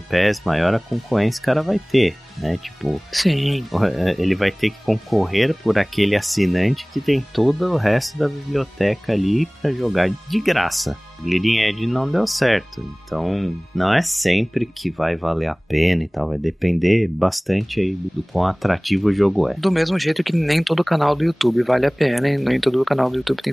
Pass, maior a concorrência o cara vai ter. Né? Tipo, Sim. É, ele vai ter que concorrer por aquele assinante que tem todo o resto da biblioteca ali para jogar de graça. Bleeding Edge não deu certo. Então, não é sempre que vai valer a pena e tal. Vai depender bastante aí do, do quão atrativo o jogo é. Do mesmo jeito que nem todo canal do YouTube vale a pena e nem todo canal do YouTube tem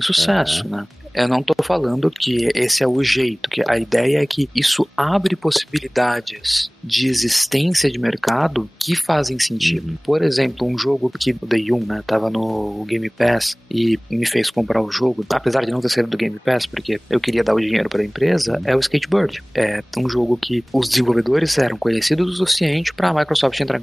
sucesso, é. né? Eu não estou falando que esse é o jeito, que a ideia é que isso abre possibilidades de existência de mercado que fazem sentido. Uhum. Por exemplo, um jogo que o Day 1, né, tava no Game Pass e me fez comprar o jogo, apesar de não ter sido do Game Pass, porque eu queria dar o dinheiro para a empresa, uhum. é o Skateboard. É um jogo que os desenvolvedores eram conhecidos o suficiente para a Microsoft entrar em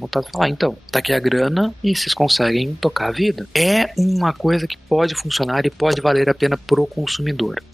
contato e falar: então, tá aqui a grana e vocês conseguem tocar a vida. É uma coisa que pode funcionar e pode valer a pena pro consumidor.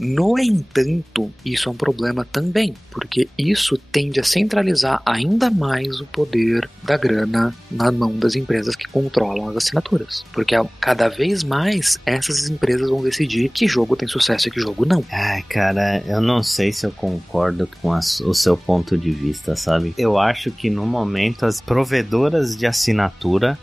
No entanto, isso é um problema também, porque isso tende a centralizar ainda mais o poder da grana na mão das empresas que controlam as assinaturas. Porque cada vez mais essas empresas vão decidir que jogo tem sucesso e que jogo não. Ai, cara, eu não sei se eu concordo com a, o seu ponto de vista, sabe? Eu acho que no momento as provedoras de assinatura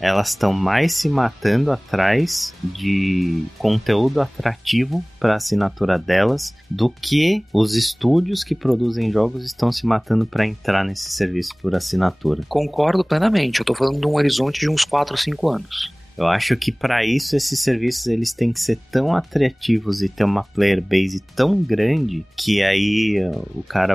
elas estão mais se matando atrás de conteúdo atrativo para assinatura delas do que os estúdios que produzem jogos estão se matando para entrar nesse serviço por assinatura. Concordo plenamente. Eu tô falando de um horizonte de uns 4 ou 5 anos. Eu acho que para isso esses serviços eles têm que ser tão atrativos e ter uma player base tão grande que aí o cara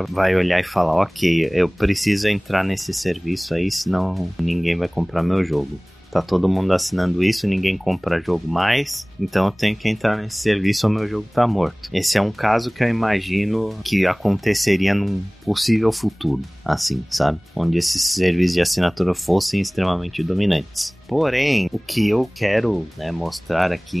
vai olhar e falar, ok, eu preciso entrar nesse serviço aí, senão ninguém vai comprar meu jogo tá todo mundo assinando isso, ninguém compra jogo mais, então eu tenho que entrar nesse serviço ou meu jogo tá morto. Esse é um caso que eu imagino que aconteceria num possível futuro, assim, sabe? Onde esses serviços de assinatura fossem extremamente dominantes. Porém, o que eu quero né, mostrar aqui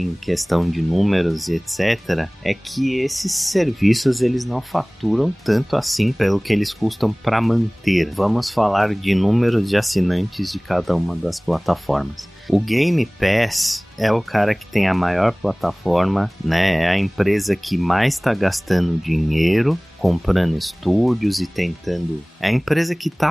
em questão de números e etc. é que esses serviços eles não faturam tanto assim pelo que eles custam para manter. Vamos falar de números de assinantes de cada uma das plataformas. O Game Pass é o cara que tem a maior plataforma, né? É a empresa que mais está gastando dinheiro comprando estúdios e tentando. É a empresa que está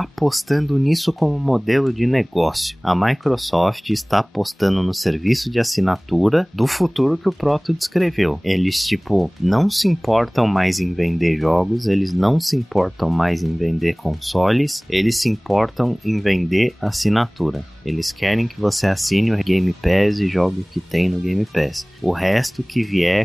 apostando nisso como modelo de negócio. A Microsoft está apostando no serviço de assinatura do futuro que o Proto descreveu. Eles, tipo, não se importam mais em vender jogos, eles não se importam mais em vender consoles, eles se importam em vender assinatura. Eles querem que você assine o Game Pass e jogue o que tem no Game Pass. O resto que vier é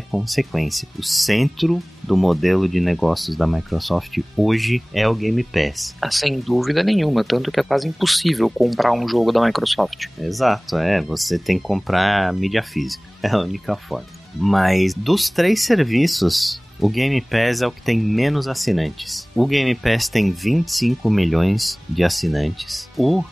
consequência. O centro do modelo de negócios da Microsoft hoje é o Game Pass. Ah, sem dúvida nenhuma, tanto que é quase impossível comprar um jogo da Microsoft. Exato, é, você tem que comprar mídia física, é a única forma. Mas dos três serviços, o Game Pass é o que tem menos assinantes. O Game Pass tem 25 milhões de assinantes. O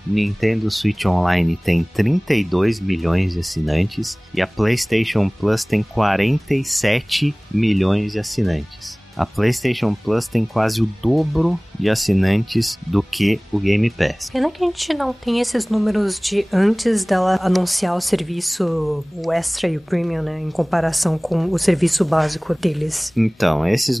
Nintendo Switch Online tem 32 milhões de assinantes. E a PlayStation Plus tem 47 milhões de assinantes. A PlayStation Plus tem quase o dobro de assinantes do que o Game Pass. Pena que a gente não tem esses números de antes dela anunciar o serviço, o Extra e o Premium, né, em comparação com o serviço básico deles. Então, esses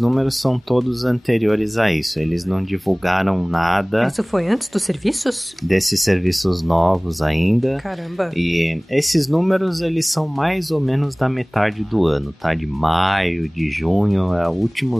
números são todos anteriores a isso. Eles não divulgaram nada. Isso foi antes dos serviços? Desses serviços novos ainda. Caramba. E esses números eles são mais ou menos da metade do ano, tá? De maio, de junho, é,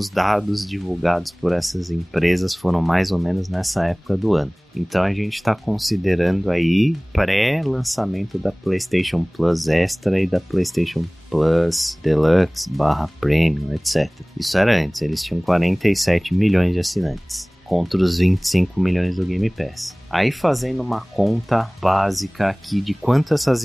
últimos dados divulgados por essas empresas foram mais ou menos nessa época do ano. Então a gente está considerando aí pré-lançamento da PlayStation Plus Extra e da PlayStation Plus Deluxe barra Premium, etc. Isso era antes, eles tinham 47 milhões de assinantes contra os 25 milhões do Game Pass. Aí fazendo uma conta básica aqui de quanto essas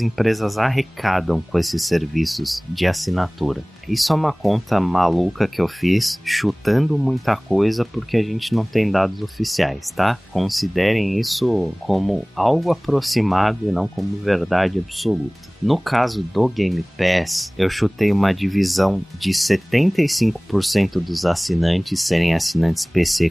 empresas arrecadam com esses serviços de assinatura. Isso é uma conta maluca que eu fiz, chutando muita coisa porque a gente não tem dados oficiais, tá? Considerem isso como algo aproximado e não como verdade absoluta. No caso do Game Pass, eu chutei uma divisão de 75% dos assinantes serem assinantes PC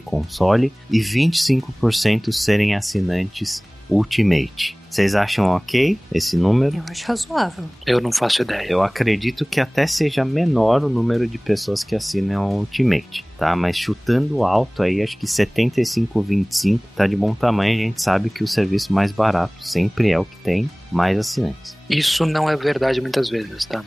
console e 25% serem assinantes Ultimate. Vocês acham ok esse número? Eu acho razoável. Eu não faço ideia. Eu acredito que até seja menor o número de pessoas que assinam Ultimate, tá? Mas chutando alto aí, acho que 75-25 tá de bom tamanho. A gente sabe que o serviço mais barato sempre é o que tem mais assinantes. Isso não é verdade muitas vezes, tá?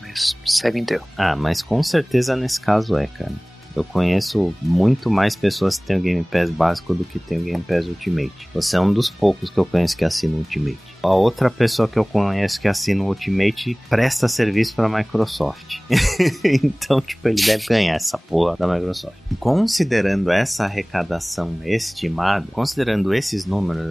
Mas segue inteiro. Ah, mas com certeza nesse caso é, cara. Eu conheço muito mais pessoas que têm o Game Pass básico do que tem o Game Pass Ultimate. Você é um dos poucos que eu conheço que assina o Ultimate. A outra pessoa que eu conheço que assina o Ultimate presta serviço para a Microsoft. então, tipo, ele deve ganhar essa porra da Microsoft. Considerando essa arrecadação estimada, considerando esses números,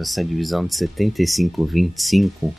essa divisão de 75-25,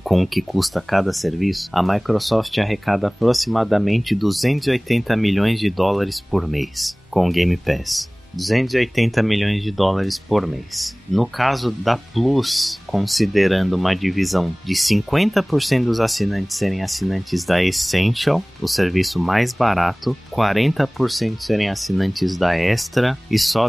com o que custa cada serviço, a Microsoft arrecada aproximadamente 280 milhões de dólares por mês com o Game Pass. 280 milhões de dólares por mês. No caso da Plus, considerando uma divisão de 50% dos assinantes serem assinantes da Essential, o serviço mais barato, 40% serem assinantes da Extra e só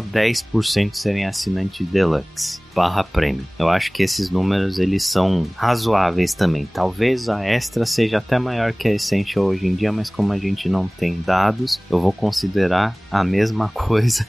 10% serem assinantes Deluxe barra prêmio. Eu acho que esses números eles são razoáveis também. Talvez a extra seja até maior que a Essential hoje em dia, mas como a gente não tem dados, eu vou considerar a mesma coisa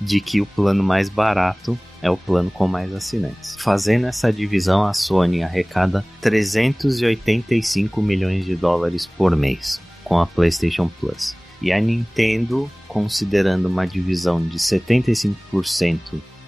de que o plano mais barato é o plano com mais assinantes. Fazendo essa divisão, a Sony arrecada 385 milhões de dólares por mês com a PlayStation Plus. E a Nintendo, considerando uma divisão de 75%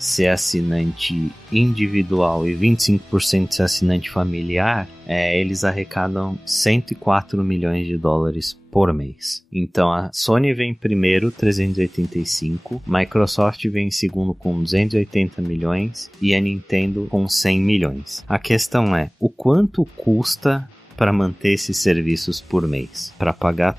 ser assinante individual e 25% ser assinante familiar, é, eles arrecadam 104 milhões de dólares por mês. Então a Sony vem primeiro, 385, Microsoft vem em segundo com 280 milhões e a Nintendo com 100 milhões. A questão é, o quanto custa para manter esses serviços por mês, para pagar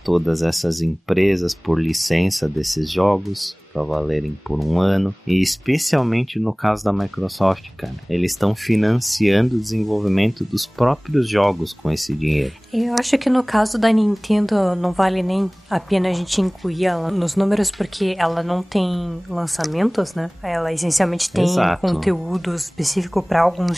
todas essas empresas por licença desses jogos, para valerem por um ano. E especialmente no caso da Microsoft, cara, eles estão financiando o desenvolvimento dos próprios jogos com esse dinheiro. Eu acho que no caso da Nintendo não vale nem a pena a gente incluir ela nos números porque ela não tem lançamentos, né? Ela essencialmente tem Exato. conteúdo específico para alguns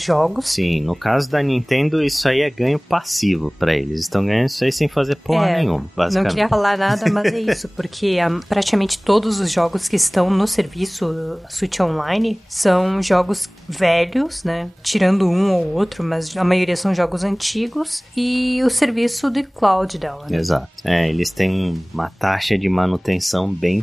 jogos. Sim, no caso da Nintendo isso aí é ganho passivo para eles. Estão ganhando isso aí sem fazer porra é, nenhuma, basicamente. Não queria falar nada, mas é isso, porque um, praticamente todos os jogos que estão no serviço Switch Online são jogos velhos, né? Tirando um ou outro, mas a maioria são jogos antigos e o serviço de cloud dela. Né? Exato. É, eles têm uma taxa de manutenção bem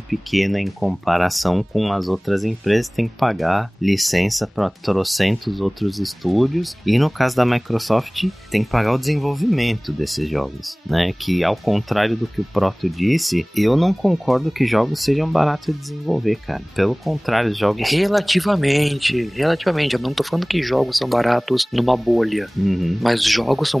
pequena em comparação com as outras empresas, tem que pagar licença para trocentos outros estúdios e no caso da Microsoft tem que pagar o desenvolvimento desses jogos, né? Que ao contrário do que o Proto disse, eu não concordo que jogos sejam baratos de desenvolver, cara. Pelo contrário, os jogos relativamente, relativamente, eu não tô falando que jogos são baratos numa bolha, uhum. mas jogos são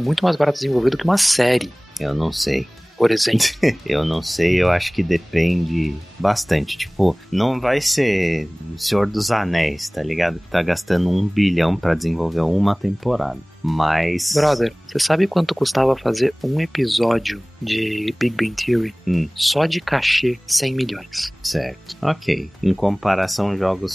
muito mais baratos de desenvolver do que uma série. Eu não sei por exemplo? eu não sei, eu acho que depende bastante. Tipo, não vai ser o Senhor dos Anéis, tá ligado? Que tá gastando um bilhão para desenvolver uma temporada. Mas. Brother, você sabe quanto custava fazer um episódio de Big Bang Theory? Hum. Só de cachê, 100 milhões. Certo. Ok. Em comparação, jogos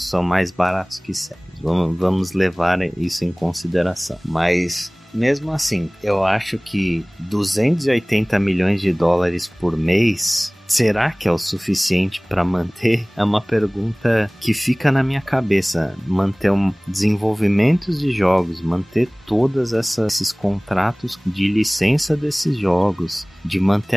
são mais baratos que séries. Vamos, vamos levar isso em consideração. Mas mesmo assim, eu acho que 280 milhões de dólares por mês será que é o suficiente para manter? É uma pergunta que fica na minha cabeça. Manter um desenvolvimentos de jogos, manter todos esses contratos de licença desses jogos, de manter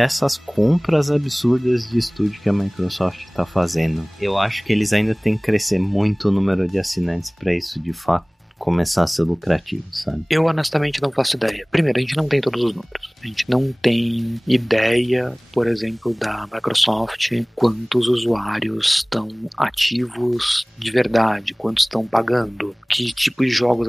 essas compras absurdas de estúdio que a Microsoft está fazendo. Eu acho que eles ainda têm que crescer muito o número de assinantes para isso de fato começar a ser lucrativo, sabe? Eu honestamente não faço ideia. Primeiro, a gente não tem todos os números. A gente não tem ideia, por exemplo, da Microsoft, quantos usuários estão ativos de verdade, quantos estão pagando, que tipo de jogos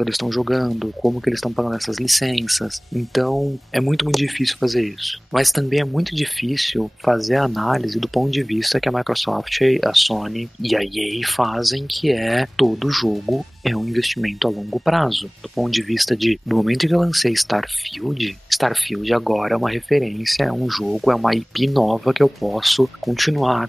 eles estão jogando, como que eles estão pagando essas licenças. Então, é muito, muito difícil fazer isso. Mas também é muito difícil fazer a análise do ponto de vista que a Microsoft, a Sony e a EA fazem, que é todo jogo é um investimento a longo prazo. Do ponto de vista de, do momento que eu lancei Starfield, Starfield agora é uma referência, é um jogo, é uma IP nova que eu posso continuar a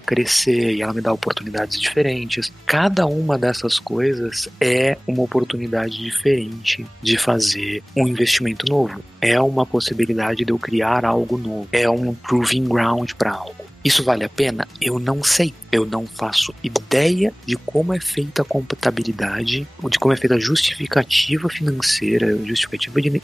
crescer e ela me dá oportunidades diferentes. Cada uma dessas coisas é uma oportunidade diferente de fazer um investimento novo. É uma possibilidade de eu criar algo novo. É um proving ground para algo. Isso vale a pena? Eu não sei. Eu não faço ideia de como é feita a computabilidade, de como é feita a justificativa financeira, justificativa de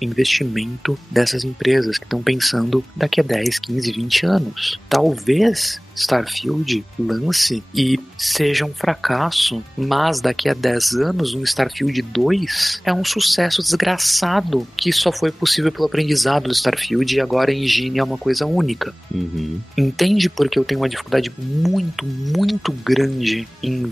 investimento dessas empresas que estão pensando daqui a 10, 15, 20 anos. Talvez Starfield lance e seja um fracasso, mas daqui a 10 anos um Starfield 2 é um sucesso desgraçado que só foi possível pelo aprendizado do Starfield e agora a engine é uma coisa única. Uhum. Entende porque eu tenho uma dificuldade muito, muito grande em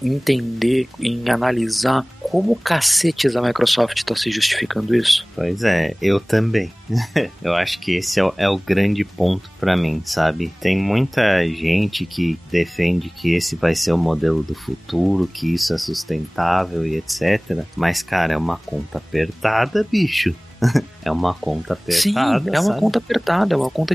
entender, em analisar como cacetes a Microsoft está se justificando isso? Pois é, eu também. eu acho que esse é o, é o grande ponto para mim, sabe? Tem muita gente que defende que esse vai ser o modelo do futuro, que isso é sustentável e etc. Mas, cara, é uma conta apertada, bicho. é uma conta apertada. Sim, é uma sabe? conta apertada, é uma conta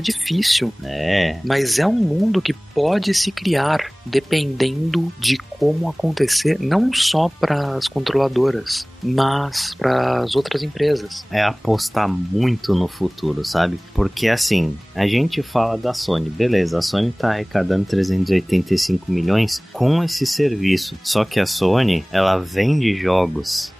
difícil. É. Mas é um mundo que pode se criar dependendo de como acontecer, não só para as controladoras, mas para as outras empresas. É apostar muito no futuro, sabe? Porque assim, a gente fala da Sony, beleza, a Sony tá arrecadando 385 milhões com esse serviço. Só que a Sony, ela vende jogos,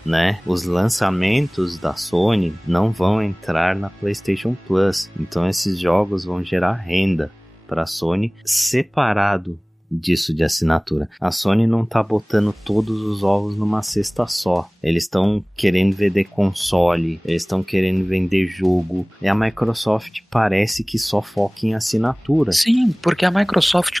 né? Os lançamentos da Sony não vão entrar na PlayStation Plus. Então esses jogos vão gerar renda para a Sony separado disso de assinatura. A Sony não tá botando todos os ovos numa cesta só. Eles estão querendo vender console, eles estão querendo vender jogo. E a Microsoft parece que só foca em assinatura. Sim, porque a Microsoft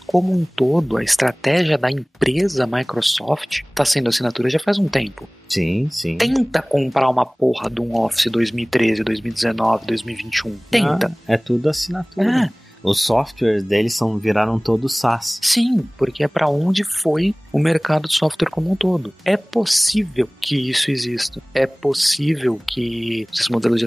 como um todo, a estratégia da empresa Microsoft tá sendo assinatura já faz um tempo. Sim, sim. Tenta comprar uma porra de um Office 2013, 2019, 2021. Tenta. Ah, é tudo assinatura. É. Os softwares deles são, viraram todos SaaS. Sim, porque é para onde foi o mercado de software como um todo. É possível que isso exista. É possível que esses modelos de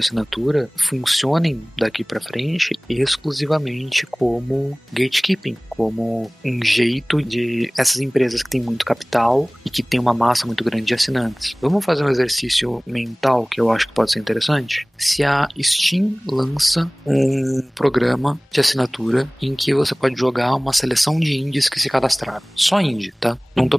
assinatura funcionem daqui para frente exclusivamente como gatekeeping, como um jeito de essas empresas que têm muito capital e que têm uma massa muito grande de assinantes. Vamos fazer um exercício mental que eu acho que pode ser interessante? Se a Steam lança um programa de assinatura em que você pode jogar uma seleção de indies que se cadastraram. Só indie, tá? Não tô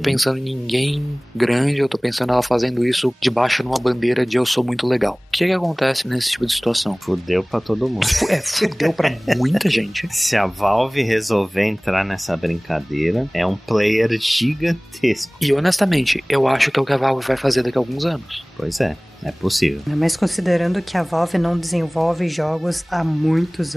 pensando em ninguém grande, eu tô pensando ela fazendo isso debaixo de uma bandeira de eu sou muito legal. O que que acontece nesse tipo de situação? Fudeu pra todo mundo. É, fudeu pra muita gente. Se a Valve resolver entrar nessa brincadeira, é um player gigantesco. E honestamente, eu acho que é o que a Valve vai fazer daqui a alguns anos. Pois é. É possível. Mas considerando que a Valve não desenvolve jogos há muitos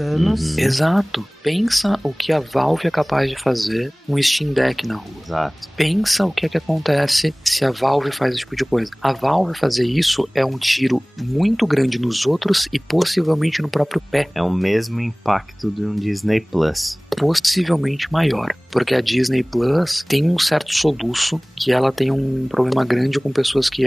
anos. Uhum. Exato. Pensa o que a Valve é capaz de fazer um Steam Deck na rua. Exato. Pensa o que é que acontece se a Valve faz esse tipo de coisa. A Valve fazer isso é um tiro muito grande nos outros e possivelmente no próprio pé. É o mesmo impacto de um Disney Plus. Possivelmente maior. Porque a Disney Plus tem um certo soluço que ela tem um problema grande com pessoas que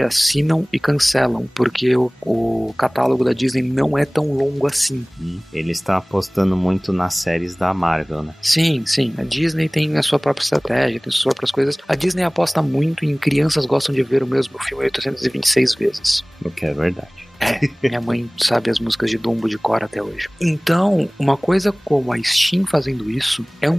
assinam e cancelam. Porque o, o catálogo da Disney não é tão longo assim. Hum. Ele está apostando muito nas séries da Marvel, né? Sim, sim. A Disney tem a sua própria estratégia, tem suas próprias coisas. A Disney aposta muito em crianças gostam de ver o mesmo filme 826 vezes. O que é verdade. É, minha mãe sabe as músicas de Dumbo de cor até hoje. Então, uma coisa como a Steam fazendo isso é um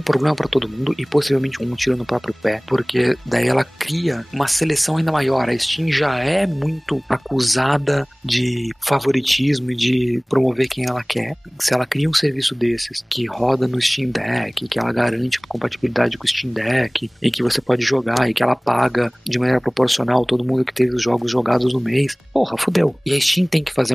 problema para todo mundo e possivelmente um tiro no próprio pé, porque daí ela cria uma seleção ainda maior. A Steam já é muito acusada de favoritismo e de promover quem ela quer. Se ela cria um serviço desses que roda no Steam Deck, que ela garante compatibilidade com o Steam Deck e que você pode jogar e que ela paga de maneira proporcional todo mundo que teve os jogos jogados no mês, porra, fudeu. E a Steam tem que fazer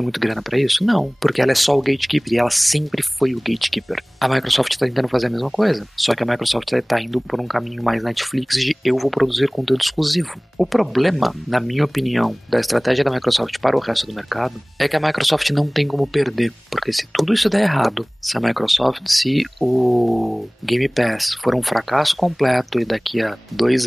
muito grana para isso? Não, porque ela é só o gatekeeper e ela sempre foi o gatekeeper. A Microsoft está tentando fazer a mesma coisa, só que a Microsoft está indo por um caminho mais Netflix de eu vou produzir conteúdo exclusivo. O problema, na minha opinião, da estratégia da Microsoft para o resto do mercado é que a Microsoft não tem como perder, porque se tudo isso der errado, se a Microsoft, se o Game Pass for um fracasso completo e daqui a dois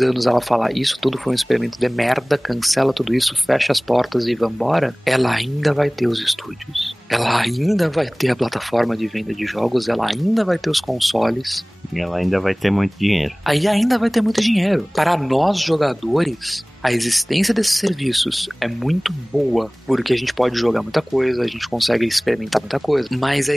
anos ela falar isso tudo foi um experimento de merda, cancela tudo isso, fecha as portas e vambora, ela ainda vai ter os estúdios. Ela ainda vai ter a plataforma de venda de jogos, ela ainda vai ter os consoles. E ela ainda vai ter muito dinheiro. Aí ainda vai ter muito dinheiro. Para nós jogadores, a existência desses serviços é muito boa, porque a gente pode jogar muita coisa, a gente consegue experimentar muita coisa, mas a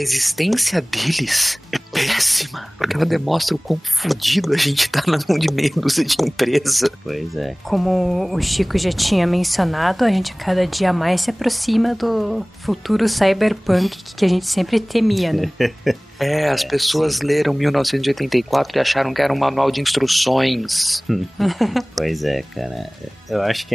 existência deles é péssima, porque ela demonstra o quão fodido a gente tá na mão de meia dúzia de empresa. Pois é. Como o Chico já tinha mencionado, a gente a cada dia mais se aproxima do futuro cyberpunk que a gente sempre temia, né? É, as pessoas leram 1984 e acharam que era um manual de instruções. pois é, cara. Eu acho que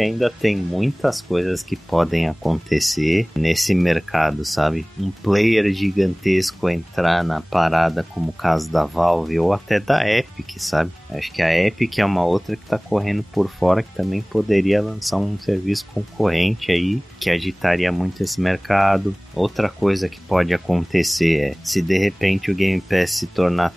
ainda tem muitas coisas que podem acontecer nesse mercado, sabe? Um player gigantesco entrar na parada, como o caso da Valve ou até da Epic, sabe? Acho que a Epic é uma outra que tá correndo por fora que também poderia lançar um serviço concorrente aí que agitaria muito esse mercado. Outra coisa que pode acontecer é se de repente o Game Pass se tornar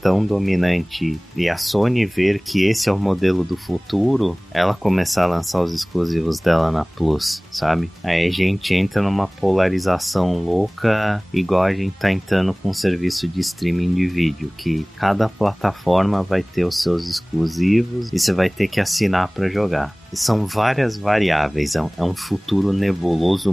tão dominante e a Sony ver que esse é o modelo do futuro, ela começar a lançar os exclusivos dela na Plus, sabe? Aí a gente entra numa polarização louca, igual a gente tá entrando com um serviço de streaming de vídeo, que cada plataforma vai ter os seus exclusivos e você vai ter que assinar para jogar. São várias variáveis, é um, é um futuro nebuloso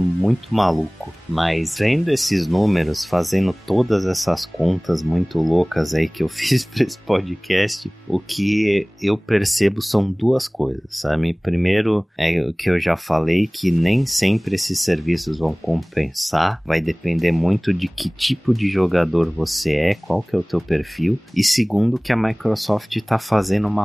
muito maluco. Mas vendo esses números, fazendo todas essas contas muito loucas aí que eu fiz para esse podcast, o que eu percebo são duas coisas, sabe? Primeiro é o que eu já falei, que nem sempre esses serviços vão compensar, vai depender muito de que tipo de jogador você é, qual que é o teu perfil. E segundo, que a Microsoft está fazendo uma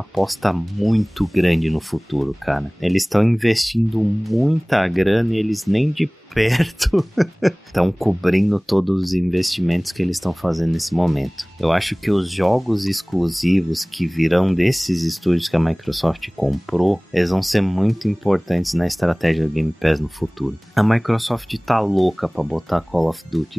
aposta muito grande no futuro, cara. Eles estão investindo muita grana e eles nem de perto estão cobrindo todos os investimentos que eles estão fazendo nesse momento. Eu acho que os jogos exclusivos que virão desses estúdios que a Microsoft comprou, eles vão ser muito importantes na estratégia do Game Pass no futuro. A Microsoft tá louca para botar Call of Duty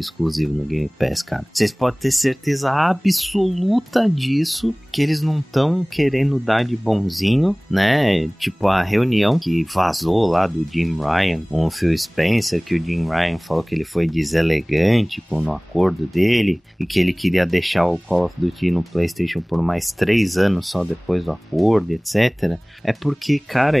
exclusivo no Game Pass, cara. Vocês podem ter certeza absoluta disso, que eles não estão querendo dar de bonzinho, né? Tipo a reunião que vazou lá do Jim Ryan com o Phil Spencer, que o Jim Ryan falou que ele foi deselegante no acordo dele e que ele queria deixar o Call of Duty no PlayStation por mais três anos só depois do acordo, etc. É porque, cara,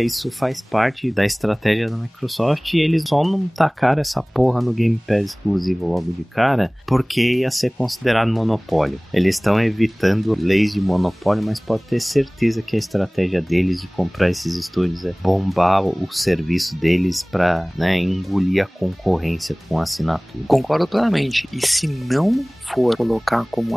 isso faz parte da estratégia da Microsoft e eles só não tacaram essa porra no Game Pass exclusivo logo de cara porque ia ser considerado monopólio. Eles estão evitando leis de monopólio, mas pode ter certeza que a estratégia deles de comprar esses estúdios é bombar o serviço deles para né, engolir a concorrência com assinatura. Concordo plenamente. E se não for colocar como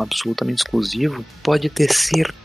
absolutamente exclusivo, pode ter certeza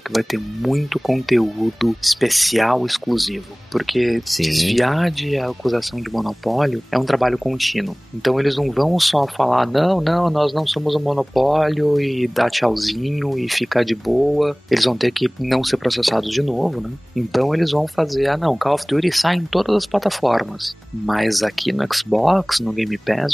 que vai ter muito conteúdo especial exclusivo porque Sim. desviar de acusação de monopólio é um trabalho contínuo. Então eles não vão só falar, não, não, nós não somos um monopólio e dar tchauzinho e ficar de boa. Eles vão ter que não ser processados de novo, né? Então eles vão fazer, ah não, Call of Duty sai em todas as plataformas, mas aqui no Xbox, no Game Pass,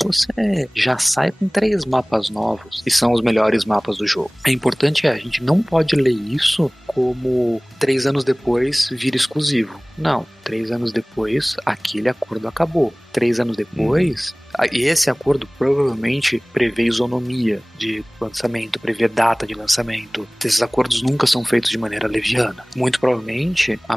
você já sai com três mapas novos e são os melhores mapas do jogo. É importante que a gente não pode ler isso como três anos depois vira exclusivo. Não, três anos depois aquele acordo acabou. Três anos depois, uhum. e esse acordo provavelmente prevê isonomia de lançamento, prevê data de lançamento. Esses acordos nunca são feitos de maneira leviana. Muito provavelmente a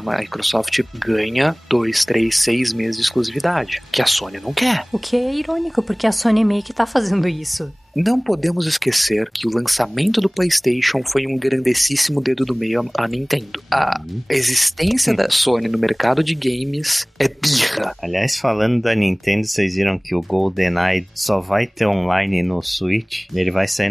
Microsoft ganha dois, três, seis meses de exclusividade, que a Sony não quer. O que é irônico, porque a Sony meio que tá fazendo isso. Não podemos esquecer que o lançamento do PlayStation foi um grandessíssimo dedo do meio à Nintendo. A uhum. existência da Sony no mercado de games é birra. Aliás, falando da Nintendo, vocês viram que o GoldenEye só vai ter online no Switch? Ele vai sair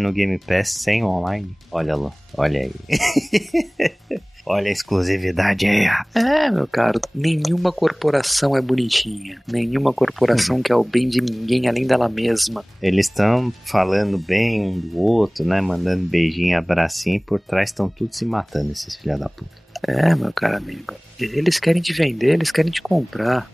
no Game Pass sem online? Olha lá, olha aí. Olha a exclusividade aí. É, meu caro, nenhuma corporação é bonitinha. Nenhuma corporação hum. quer o bem de ninguém além dela mesma. Eles estão falando bem um do outro, né? Mandando beijinho, abracinho, e por trás estão todos se matando, esses filha da puta. É, meu caro amigo. Eles querem te vender, eles querem te comprar.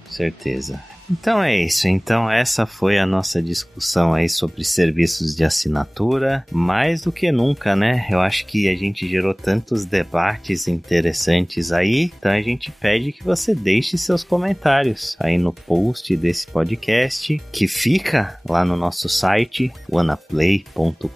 Certeza. Então é isso. Então essa foi a nossa discussão aí sobre serviços de assinatura. Mais do que nunca, né? Eu acho que a gente gerou tantos debates interessantes aí. Então a gente pede que você deixe seus comentários aí no post desse podcast, que fica lá no nosso site wanaplay.com.br.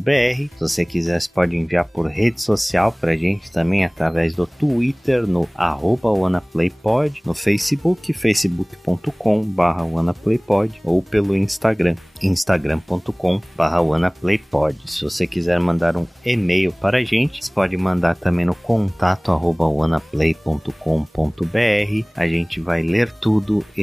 Se você quiser, você pode enviar por rede social pra gente também através do Twitter no wanaplaypod, no Facebook, facebook.com wannaplaypod ou pelo Instagram, instagram.com wannaplaypod. Se você quiser mandar um e-mail para a gente, você pode mandar também no contato arroba wanaplay.com.br. A gente vai ler tudo e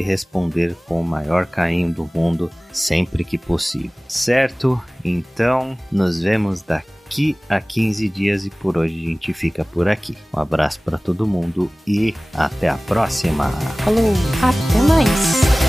responder com o maior carinho do mundo sempre que possível. Certo? Então, nos vemos daqui daqui a 15 dias e por hoje a gente fica por aqui. Um abraço para todo mundo e até a próxima. Falou, até mais.